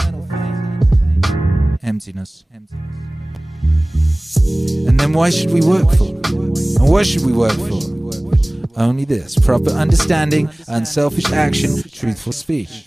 Emptiness. And then why should we work for? And what should we work for? Only this proper understanding, unselfish action, truthful speech.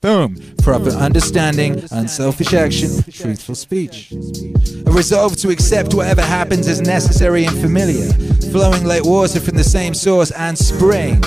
Boom! Proper understanding, unselfish action, truthful speech. A resolve to accept whatever happens as necessary and familiar, flowing like water from the same source and spring.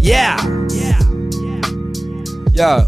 Yeah! Yeah, yeah. Yo,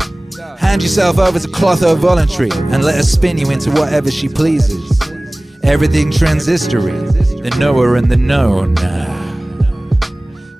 hand yourself over to Clotho Voluntary and let her spin you into whatever she pleases. Everything transistory, the knower and the known.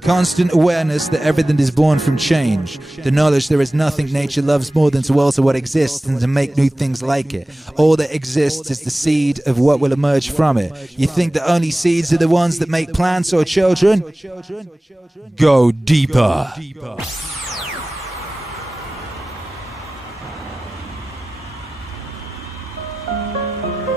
Constant awareness that everything is born from change. The knowledge there is nothing nature loves more than to alter what exists and to make new things like it. All that exists is the seed of what will emerge from it. You think the only seeds are the ones that make plants or children? Go deeper.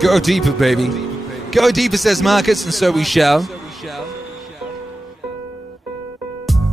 Go deeper, baby. Go deeper, says Marcus, and so we shall.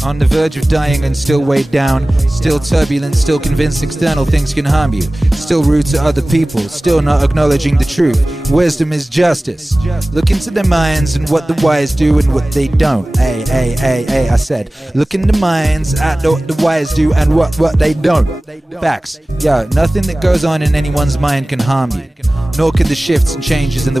On the verge of dying and still weighed down, still turbulent, still convinced external things can harm you, still rude to other people, still not acknowledging the truth. Wisdom is justice. Look into their minds and what the wise do and what they don't. Hey, hey, hey, hey, I said, look in the minds at what the wise do and what, what they don't. Facts. Yo, nothing that goes on in anyone's mind can harm you, nor can the shifts and changes in the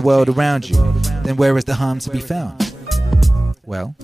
world around you. Then where is the harm to be found? Well,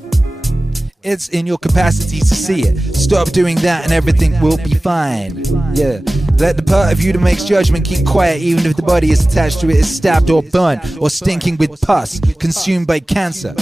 it's in your capacity to see it. Stop doing that and everything will be fine. Yeah. Let the part of you that makes judgment keep quiet even if the body is attached to it is stabbed or burnt or stinking with pus, consumed by cancer.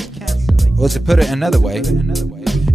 Or to put it another way,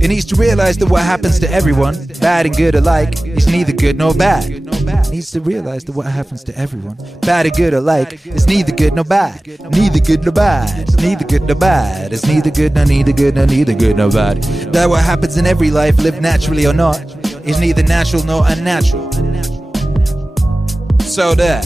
it needs to realize that what happens to everyone, bad and good alike, is neither good nor bad. It needs to realize that what happens to everyone, bad and good alike, is neither good nor bad. Neither good nor bad. Neither good nor bad. It's neither good nor neither good nor neither good nor bad. That what happens in every life, lived naturally or not, is neither natural nor unnatural. So there.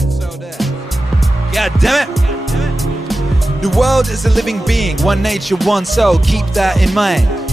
God damn it. The world is a living being, one nature, one soul. Keep that in mind.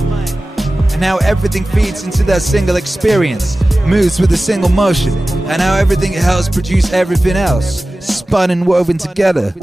And how everything feeds into that single experience. moves with a single motion, and how everything else produce everything else, spun and woven together.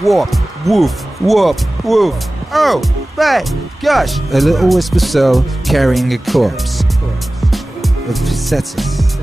Warp, woof, warp, woof. Oh, my gosh! A little whisper soul carrying a corpse. Of Psetus.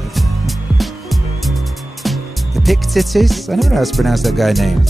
Epictetus? I don't know how to pronounce that guy's name.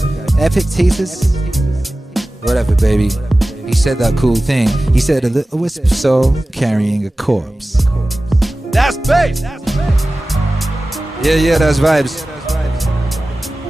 Epictetus? Whatever, baby. He said that cool thing. He said a little wisp of soul carrying a corpse. That's bass! Yeah, yeah, that's vibes.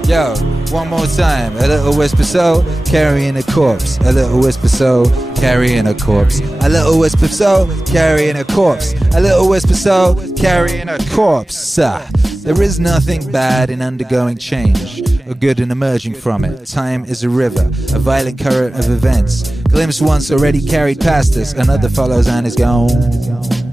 Yo, one more time. A little whisper soul carrying a corpse. A little whisper soul carrying a corpse. A little whisper soul carrying a corpse. A little whisper soul carrying a corpse. There is nothing bad in undergoing change, or good in emerging from it. Time is a river, a violent current of events. Glimpse once already carried past us, another follows and is gone.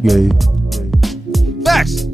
Yeah. Facts!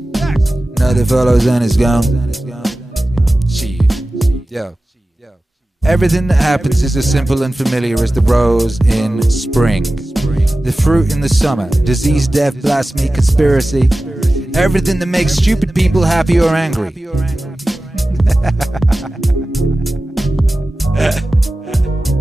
Another follows and is gone. Yo. Everything that happens is as simple and familiar as the rose in spring, the fruit in the summer, disease, death, blasphemy, conspiracy. Everything that makes stupid people happy or angry.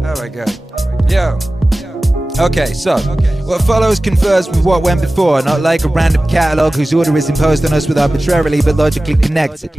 oh my god. Yo. Okay, so what follows confers with what went before, not like a random catalogue whose order is imposed on us with arbitrarily but logically connected.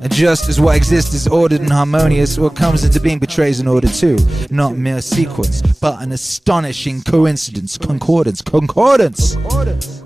And just as what exists is ordered and harmonious, what comes into being betrays an order too, not mere sequence, but an astonishing coincidence, concordance, concordance.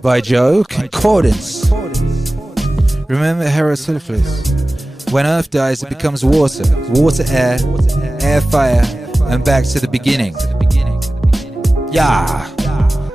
By Joe, concordance. Remember Heraclitus? When Earth dies, it becomes water, water, air, air, fire, and back to the beginning. Yeah.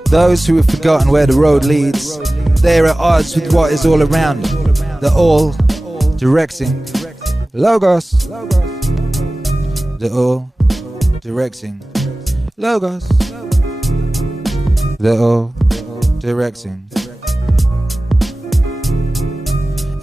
Those who have forgotten where the road leads, they are at odds with what is all around them. They're all directing logos. They're all directing logos. They're all directing.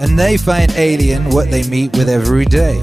And they find alien what they meet with every day.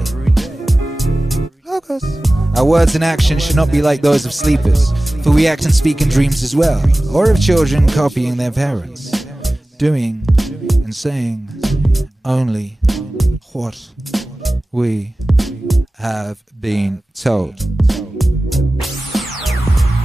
Logos. Our words and actions should not be like those of sleepers, for we act and speak in dreams as well, or of children copying their parents, doing and saying only what we have been told.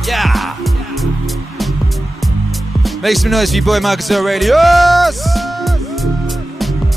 Yeah! Make some noise for your boy Marcus Aurelius!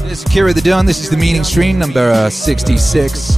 This is Akira the Don. This is the meaning stream number uh, 66.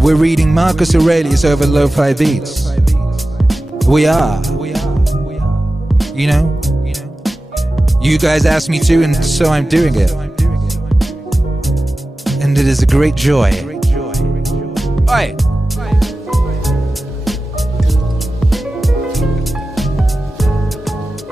We're reading Marcus Aurelius over lo-fi beats. We are. We are. You know? You guys asked me to, and so I'm doing it. And it is a great joy. Oi!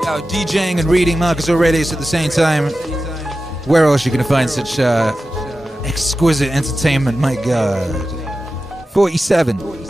Yo, DJing and reading Marcus Aurelius at the same time. Where else you gonna find such uh, exquisite entertainment? My God. 47.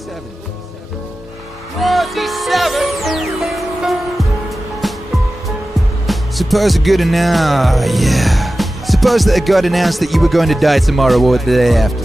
Suppose a good announced, yeah. Suppose that a God announced that you were going to die tomorrow or the day after,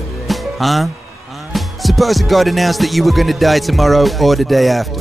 huh? Suppose that God announced that you were going to die tomorrow or the day after.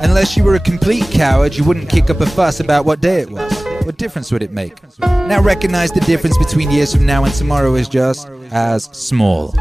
Unless you were a complete coward, you wouldn't kick up a fuss about what day it was. What difference would it make? Now recognize the difference between years from now and tomorrow is just as small.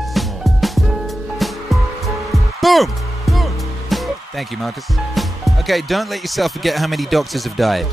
Boom! Thank you, Marcus. Okay, don't let yourself forget how many doctors have died.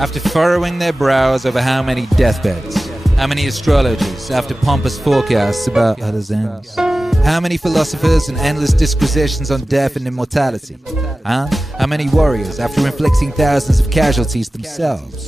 After furrowing their brows over how many deathbeds, how many astrologers, after pompous forecasts about others' ends. How many philosophers and endless disquisitions on death and immortality? Huh? How many warriors after inflicting thousands of casualties themselves?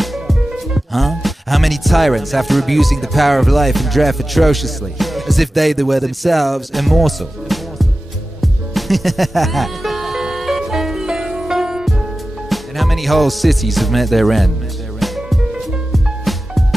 Huh? How many tyrants after abusing the power of life and death atrociously, as if they were themselves immortal? many whole cities have met their end?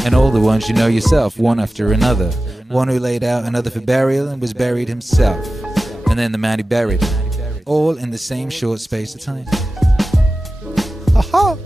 And all the ones you know yourself, one after another. One who laid out another for burial and was buried himself. And then the man who buried. All in the same short space of time. Aha!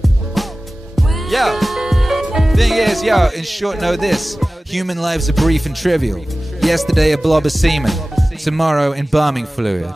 Yo! Thing is, yo, in short, know this human lives are brief and trivial. Yesterday, a blob of semen. Tomorrow, embalming fluid.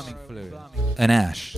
An ash.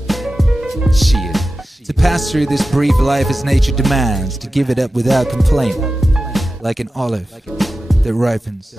Shit. To pass through this brief life as nature demands, to give it up without complaint, like an olive that ripens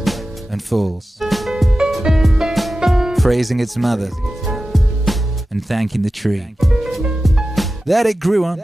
and falls. Praising its mother and thanking the tree that it grew on.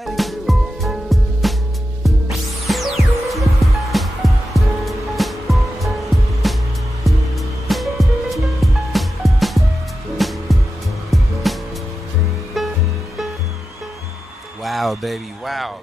Wow, baby, wow.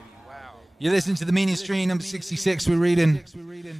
You listen to the meaning stream number 66. We're reading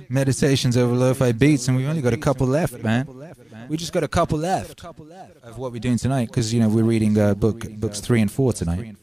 Meditations over Lo-Fi Beats, and we've only got a couple left, man. We just got a couple left of what we're doing tonight, because you know we're reading uh, book books three and four tonight.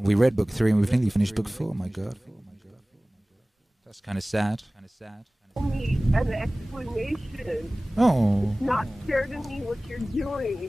We read book three, and we've nearly finished book four. My God, that's kind of sad. an explanation. Oh, Not clear to me what you're doing.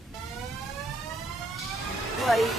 Like,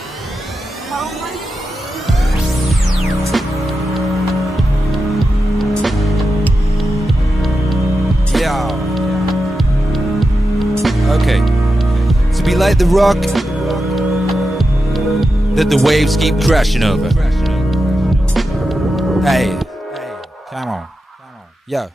how much? Yeah. Okay. To be like the rock that the waves keep crashing over. Hey, hey, come on. Yo,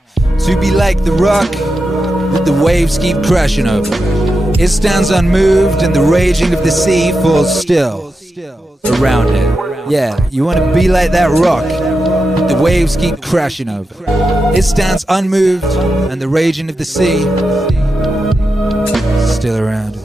to be like the rock that the waves keep crashing over. It stands unmoved and the raging of the sea falls still around it. Yeah, you want to be like that rock the waves keep crashing over. It stands unmoved and the raging of the sea still around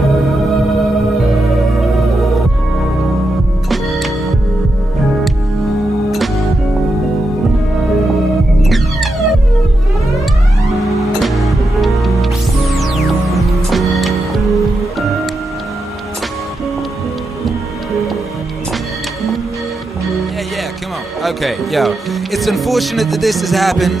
Okay, yo. It's unfortunate that this has happened.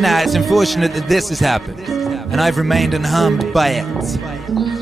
Nah, it's unfortunate that this has happened. And I've remained unharmed by it.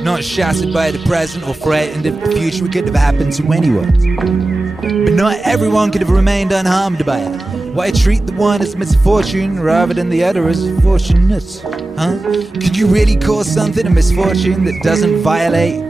Not shattered by the present or frightened if the future could have happened to anyone. But not everyone could have remained unharmed by it. Why treat the one as misfortune rather than the other as fortunate? Huh? Could you really call something a misfortune that doesn't violate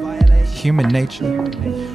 human nature?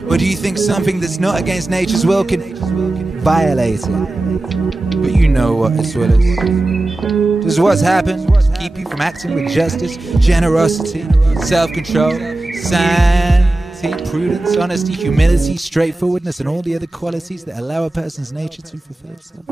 Or do you think something that's not against nature's will can violate it? But you know what its will is. Does what's happened keep you from acting with justice, generosity, self control, sanity, prudence, honesty, humility, straightforwardness, and all the other qualities that allow a person's nature to fulfill itself?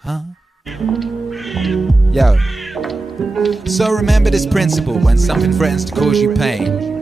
Huh? Yo. So remember this principle when something threatens to cause you pain.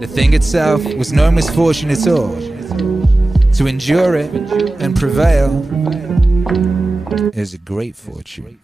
The thing itself was no misfortune at all. To endure it and prevail is a great fortune.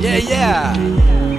Yeah, yeah.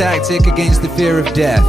Tactic against the fear of death.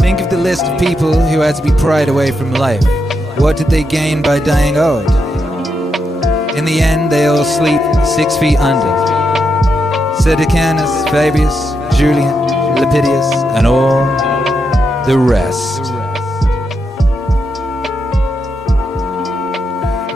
Think of the list of people who had to be pried away from life. What did they gain by dying old? In the end, they all sleep six feet under. Caedicianus, Fabius, Julian, Lepidus, and all the rest.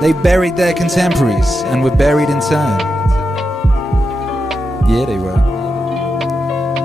They buried their contemporaries and were buried in turn. Yeah, they were.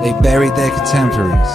They buried their contemporaries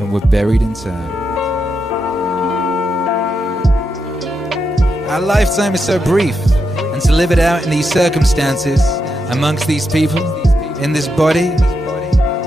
and were buried in turn. Our lifetime is so brief, and to live it out in these circumstances, amongst these people, in this body,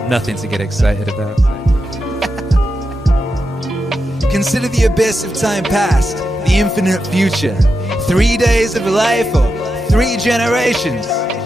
nothing to get excited about. Consider the abyss of time past, the infinite future. Three days of life or three generations.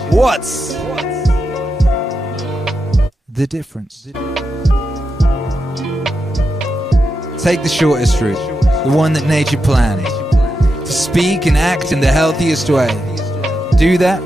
What's the difference? Take the shortest route, the one that nature planned. To speak and act in the healthiest way. Do that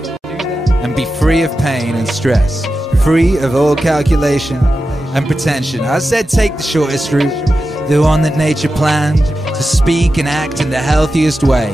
and be free of pain and stress, free of all calculation and pretension. I said take the shortest route, the one that nature planned. To speak and act in the healthiest way.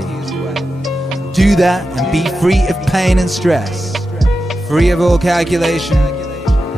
Do that and be free of pain and stress, free of all calculation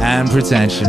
and pretension.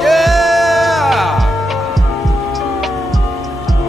Yeah!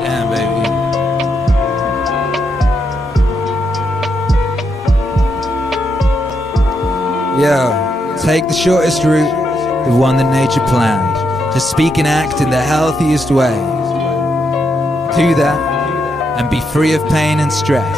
Damn, baby. Yeah, take the shortest route, the one that nature planned. To speak and act in the healthiest way. Do that and be free of pain and stress,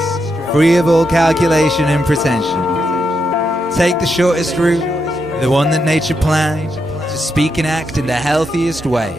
free of all calculation and pretension. Take the shortest route, the one that nature planned, to speak and act in the healthiest way.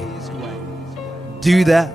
Do that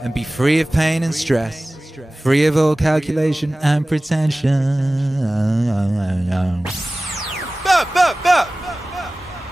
and be free of pain and stress, free of all calculation and pretension.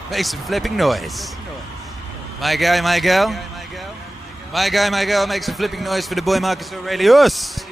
Make some flipping noise. My guy, my girl. My guy, my girl, make some flipping noise for the boy Marcus Aurelius.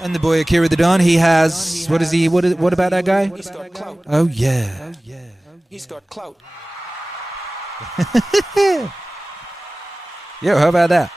And the boy Akira the Don. He has. What is he? What, is, what about that guy? He's got clout. Oh, yeah. He's got clout. Yo, how about that?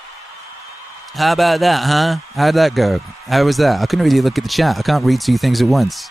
How about that, huh? How'd that go? How was that? I couldn't really look at the chat. I can't read two things at once.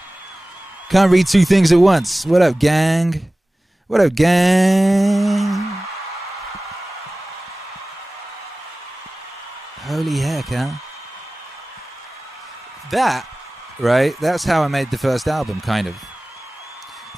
Can't read two things at once. What up, gang? What up, gang? Holy heck, huh? That, right? That's how I made the first album, kind of.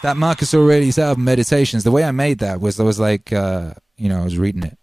That Marcus Aurelius album, Meditations, the way I made that was I was like, uh, you know, I was reading it.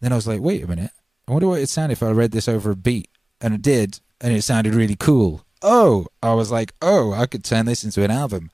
Then I was like, wait a minute. I wonder what it sounded if I read this over a beat. And it did, and it sounded really cool. Oh, I was like, oh, I could turn this into an album.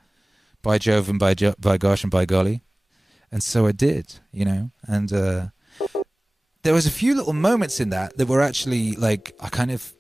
By Jove and by, jo- by gosh and by golly. And so I did, you know. And uh, there was a few little moments in that that were actually like, I kind of,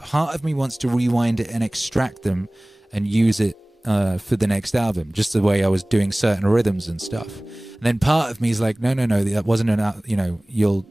part of me wants to rewind it and extract them and use it uh, for the next album, just the way I was doing certain rhythms and stuff. And then part of me is like, no, no, no, that wasn't al- you know, you'll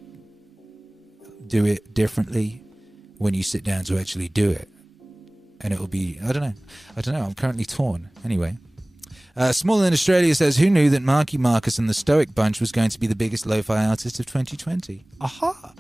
do it differently when you sit down to actually do it. And it'll be, I don't know, I don't know, I'm currently torn. Anyway. Uh, Small in Australia says, Who knew that Marky Marcus and the Stoic Bunch was going to be the biggest lo fi artist of 2020? Aha!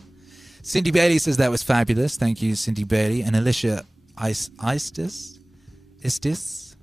Cindy Bailey says that was fabulous. Thank you, Cindy Bailey. And Alicia Is- Istis? Istis?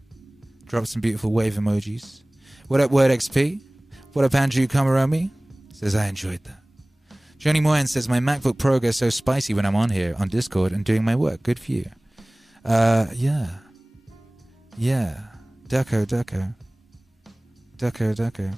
Drop some beautiful wave emojis. What up, Word XP? What up, Andrew Kamaromi? Says, I enjoyed that. Johnny Moyen says, My MacBook Pro goes so spicy when I'm on here on Discord and doing my work. Good for you. Uh, yeah. Yeah. Ducko, Ducko. Ducko, Ducko.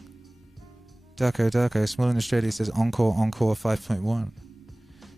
Ducko, Ducko. Small in Australia says Encore, Encore 5.1.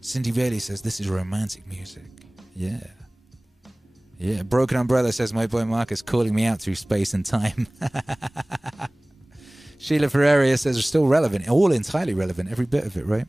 Cindy Bailey says this is romantic music. Yeah. Yeah. Broken Umbrella says my boy Marcus calling me out through space and time. Sheila Ferreira says still relevant. All entirely relevant. Every bit of it, right?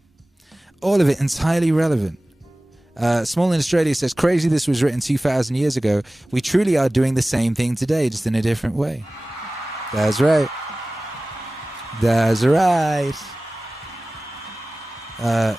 All of it entirely relevant. Uh, Small in Australia says, crazy this was written 2,000 years ago. We truly are doing the same thing today, just in a different way. That's right. That's right. Uh,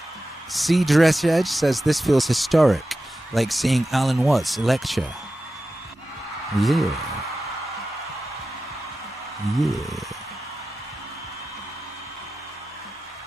C. Dressage says, this feels historic, like seeing Alan Watts lecture. Yeah. Yeah.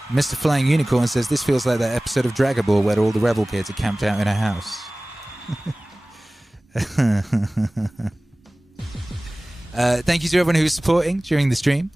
Mr. Flying Unicorn says this feels like that episode of Dragon Ball where all the rebel kids are camped out in a house. uh, thank you to everyone who's supporting during the stream.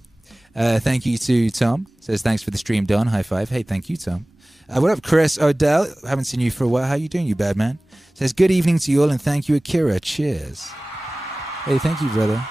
Uh, thank you to Tom. Says thanks for the stream, Don. High five. Hey, thank you, Tom. Uh, what up, Chris Odell? Haven't seen you for a while. How you doing, you bad man? Says good evening to you all and thank you, Akira. Cheers. Hey, thank you, brother.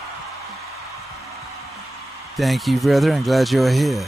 Thank you, brother. I'm glad you're here.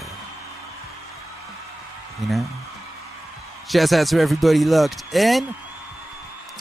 You know. Shouts out to everybody locked in.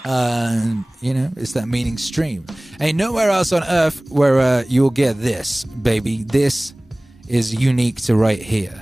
Uh, you know, it's that meaning stream. Ain't nowhere else on earth where uh, you'll get this, baby. This is unique to right here.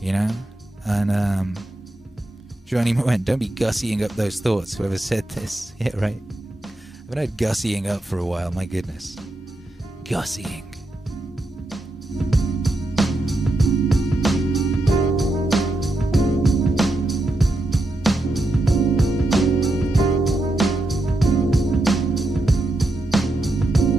You know? And um Johnny went, don't be gussying up those thoughts, whoever said this. Yeah, right. I've been had gussying up for a while, my goodness. Gussying.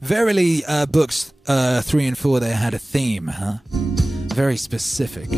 Verily, uh, books uh, three and four, they had a theme, huh? Very specific.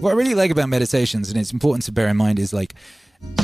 What I really like about meditations, and it's important to bear in mind, is like,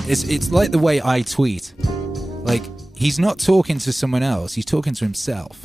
it's, it's like the way I tweet. Like, he's not talking to someone else, he's talking to himself.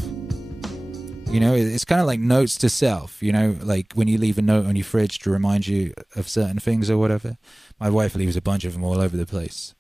You know, it's kind of like notes to self, you know, like when you leave a note on your fridge to remind you of certain things or whatever. My wife leaves a bunch of them all over the place.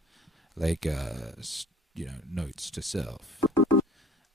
Like, uh, you know, notes to self.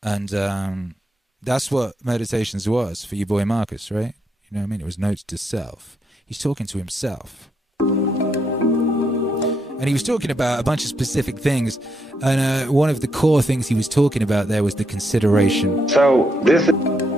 And um, that's what meditations was for you, boy Marcus, right? You know what I mean? It was notes to self. He's talking to himself. And he was talking about a bunch of specific things. And uh, one of the core things he was talking about there was the consideration. So this is-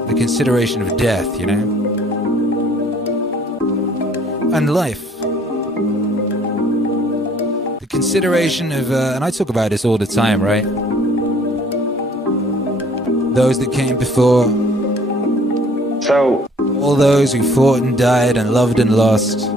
The consideration of death, you know? And life. The consideration of, uh, and I talk about this all the time, right? Those that came before. So. All those who fought and died and loved and lost.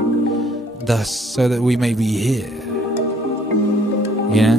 Thus, so that we may be here. Yeah?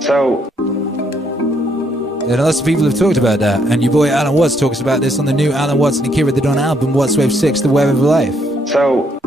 So. And lots of people have talked about that. And your boy Alan Watts talks about this on the new Alan Watts and Akira the Don album, Wattswave 6, The Web of Life. So.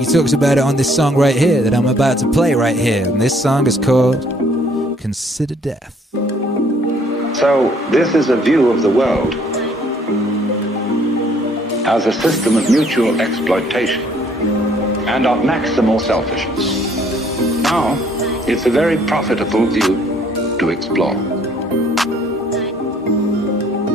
He talks about it on this song right here that I'm about to play right here. And this song is called Consider Death. So, this is a view of the world as a system of mutual exploitation and of maximal selfishness. Now, it's a very profitable view to explore.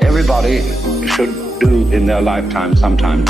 Everybody should do in their lifetime sometime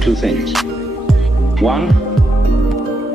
two things. One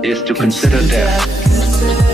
is to consider death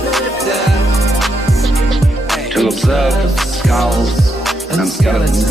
to observe skulls and skeletons.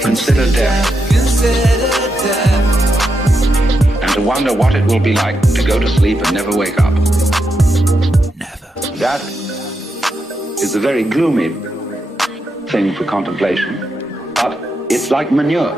Consider death. And to wonder what it will be like to go to sleep and never wake up. Never. That is a very gloomy thing for contemplation, but it's like manure.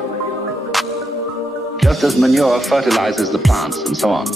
Just as manure fertilizes the plants and so on.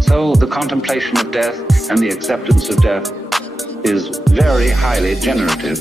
So the contemplation of death and the acceptance of death is very highly generative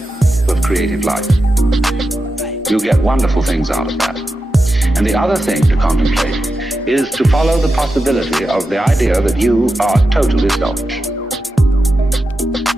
of creative life. You get wonderful things out of that. And the other thing to contemplate is to follow the possibility of the idea that you are totally selfish.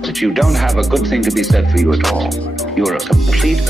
That you don't have a good thing to be said for you at all. You're a complete,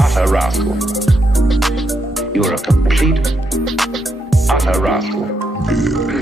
utter rascal. You're a complete, utter rascal.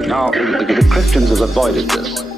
Now, the, the Christians have avoided this.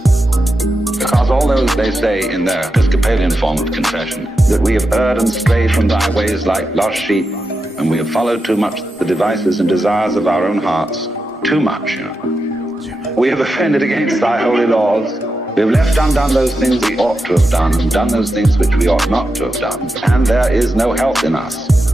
Because although they say in their Episcopalian form of confession that we have erred and strayed from thy ways like lost sheep, and we have followed too much the devices and desires of our own hearts, too much, you know. We have offended against thy holy laws. We have left undone those things we ought to have done, and done those things which we ought not to have done, and there is no health in us.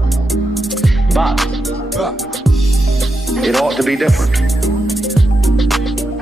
But it ought to be different.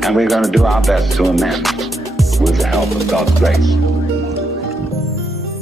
And we're going to do our best to amend with the help of God's grace.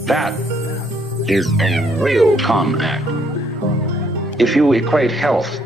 That is a real con act. If you equate health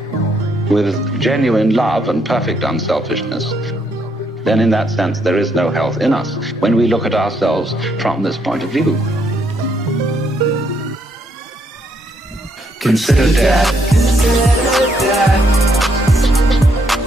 with genuine love and perfect unselfishness, then in that sense there is no health in us when we look at ourselves from this point of view. Consider death.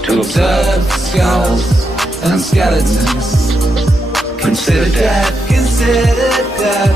To observe skulls and skeletons Consider death. Consider death.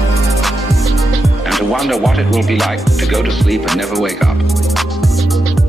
And to wonder what it will be like to go to sleep and never wake up.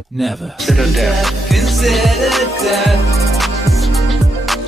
Never. Consider death. Consider death.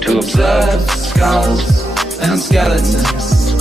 To observe skulls and skeletons.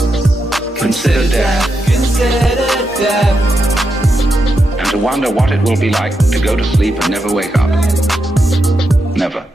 Consider death. Consider death. And to wonder what it will be like to go to sleep and never wake up. Never.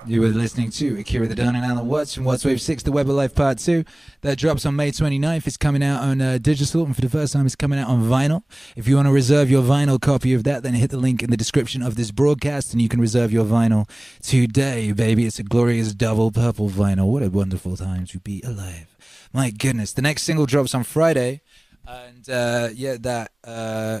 You were listening to Akira the Don and Alan Watts from Wattswave 6, The Web of Life Part 2. That drops on May 29th. It's coming out on uh, digital, and for the first time, it's coming out on vinyl. If you want to reserve your vinyl copy of that, then hit the link in the description of this broadcast, and you can reserve your vinyl today, baby. It's a glorious double purple vinyl. What a wonderful time to be alive. My goodness. The next single drops on Friday. And uh, yeah, that uh,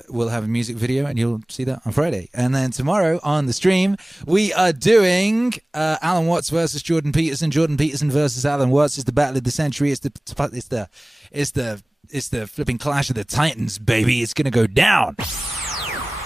we'll have a music video, and you'll see that on Friday. And then tomorrow on the stream, we are doing uh, Alan Watts versus Jordan Peterson. Jordan Peterson versus Alan Watts. is the battle of the century. It's the it's the it's the it's the flipping clash of the titans, baby. It's gonna go down.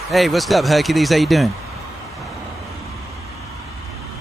Hey, what's up, Hercules? How you doing?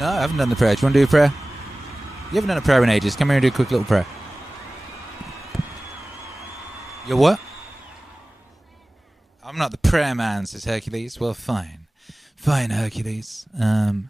No, I haven't done the prayer. Do you want to do a prayer? You haven't done a prayer in ages. Come here and do a quick little prayer. You're what? I'm not the prayer man, says Hercules. Well, fine. Fine, Hercules. Um,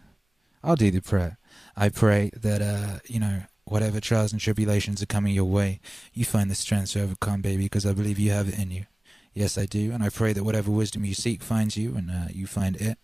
I'll do the prayer. I pray that, uh, you know, whatever trials and tribulations are coming your way, you find the strength to overcome, baby, because I believe you have it in you. Yes, I do. And I pray that whatever wisdom you seek finds you and uh, you find it,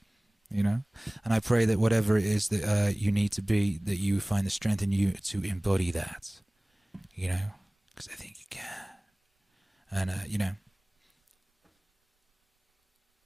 you know? And I pray that whatever it is that uh, you need to be, that you find the strength in you to embody that, you know? Because I think you can. And, uh, you know,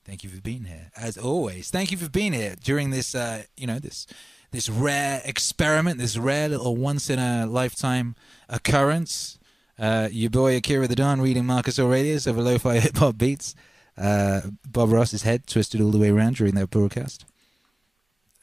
thank you for being here, as always. Thank you for being here during this, uh, you know, this this rare experiment, this rare little once in a lifetime occurrence. Uh, your boy Akira the Don reading Marcus Aurelius over lo-fi hip hop beats. Uh, Bob Ross's head twisted all the way around during that broadcast.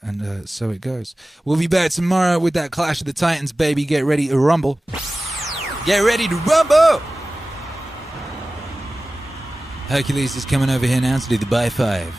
And uh, so it goes. We'll be back tomorrow with that Clash of the Titans, baby. Get ready to rumble. Get ready to rumble! Hercules is coming over here now to do the by five.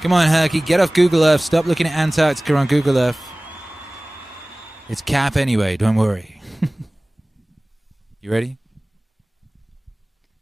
Come on, Herky, get off Google Earth. Stop looking at Antarctica on Google Earth. It's cap anyway, don't worry. you ready?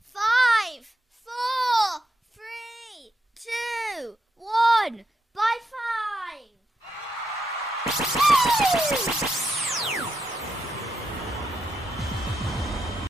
Five, four, three, two, one. Bye five.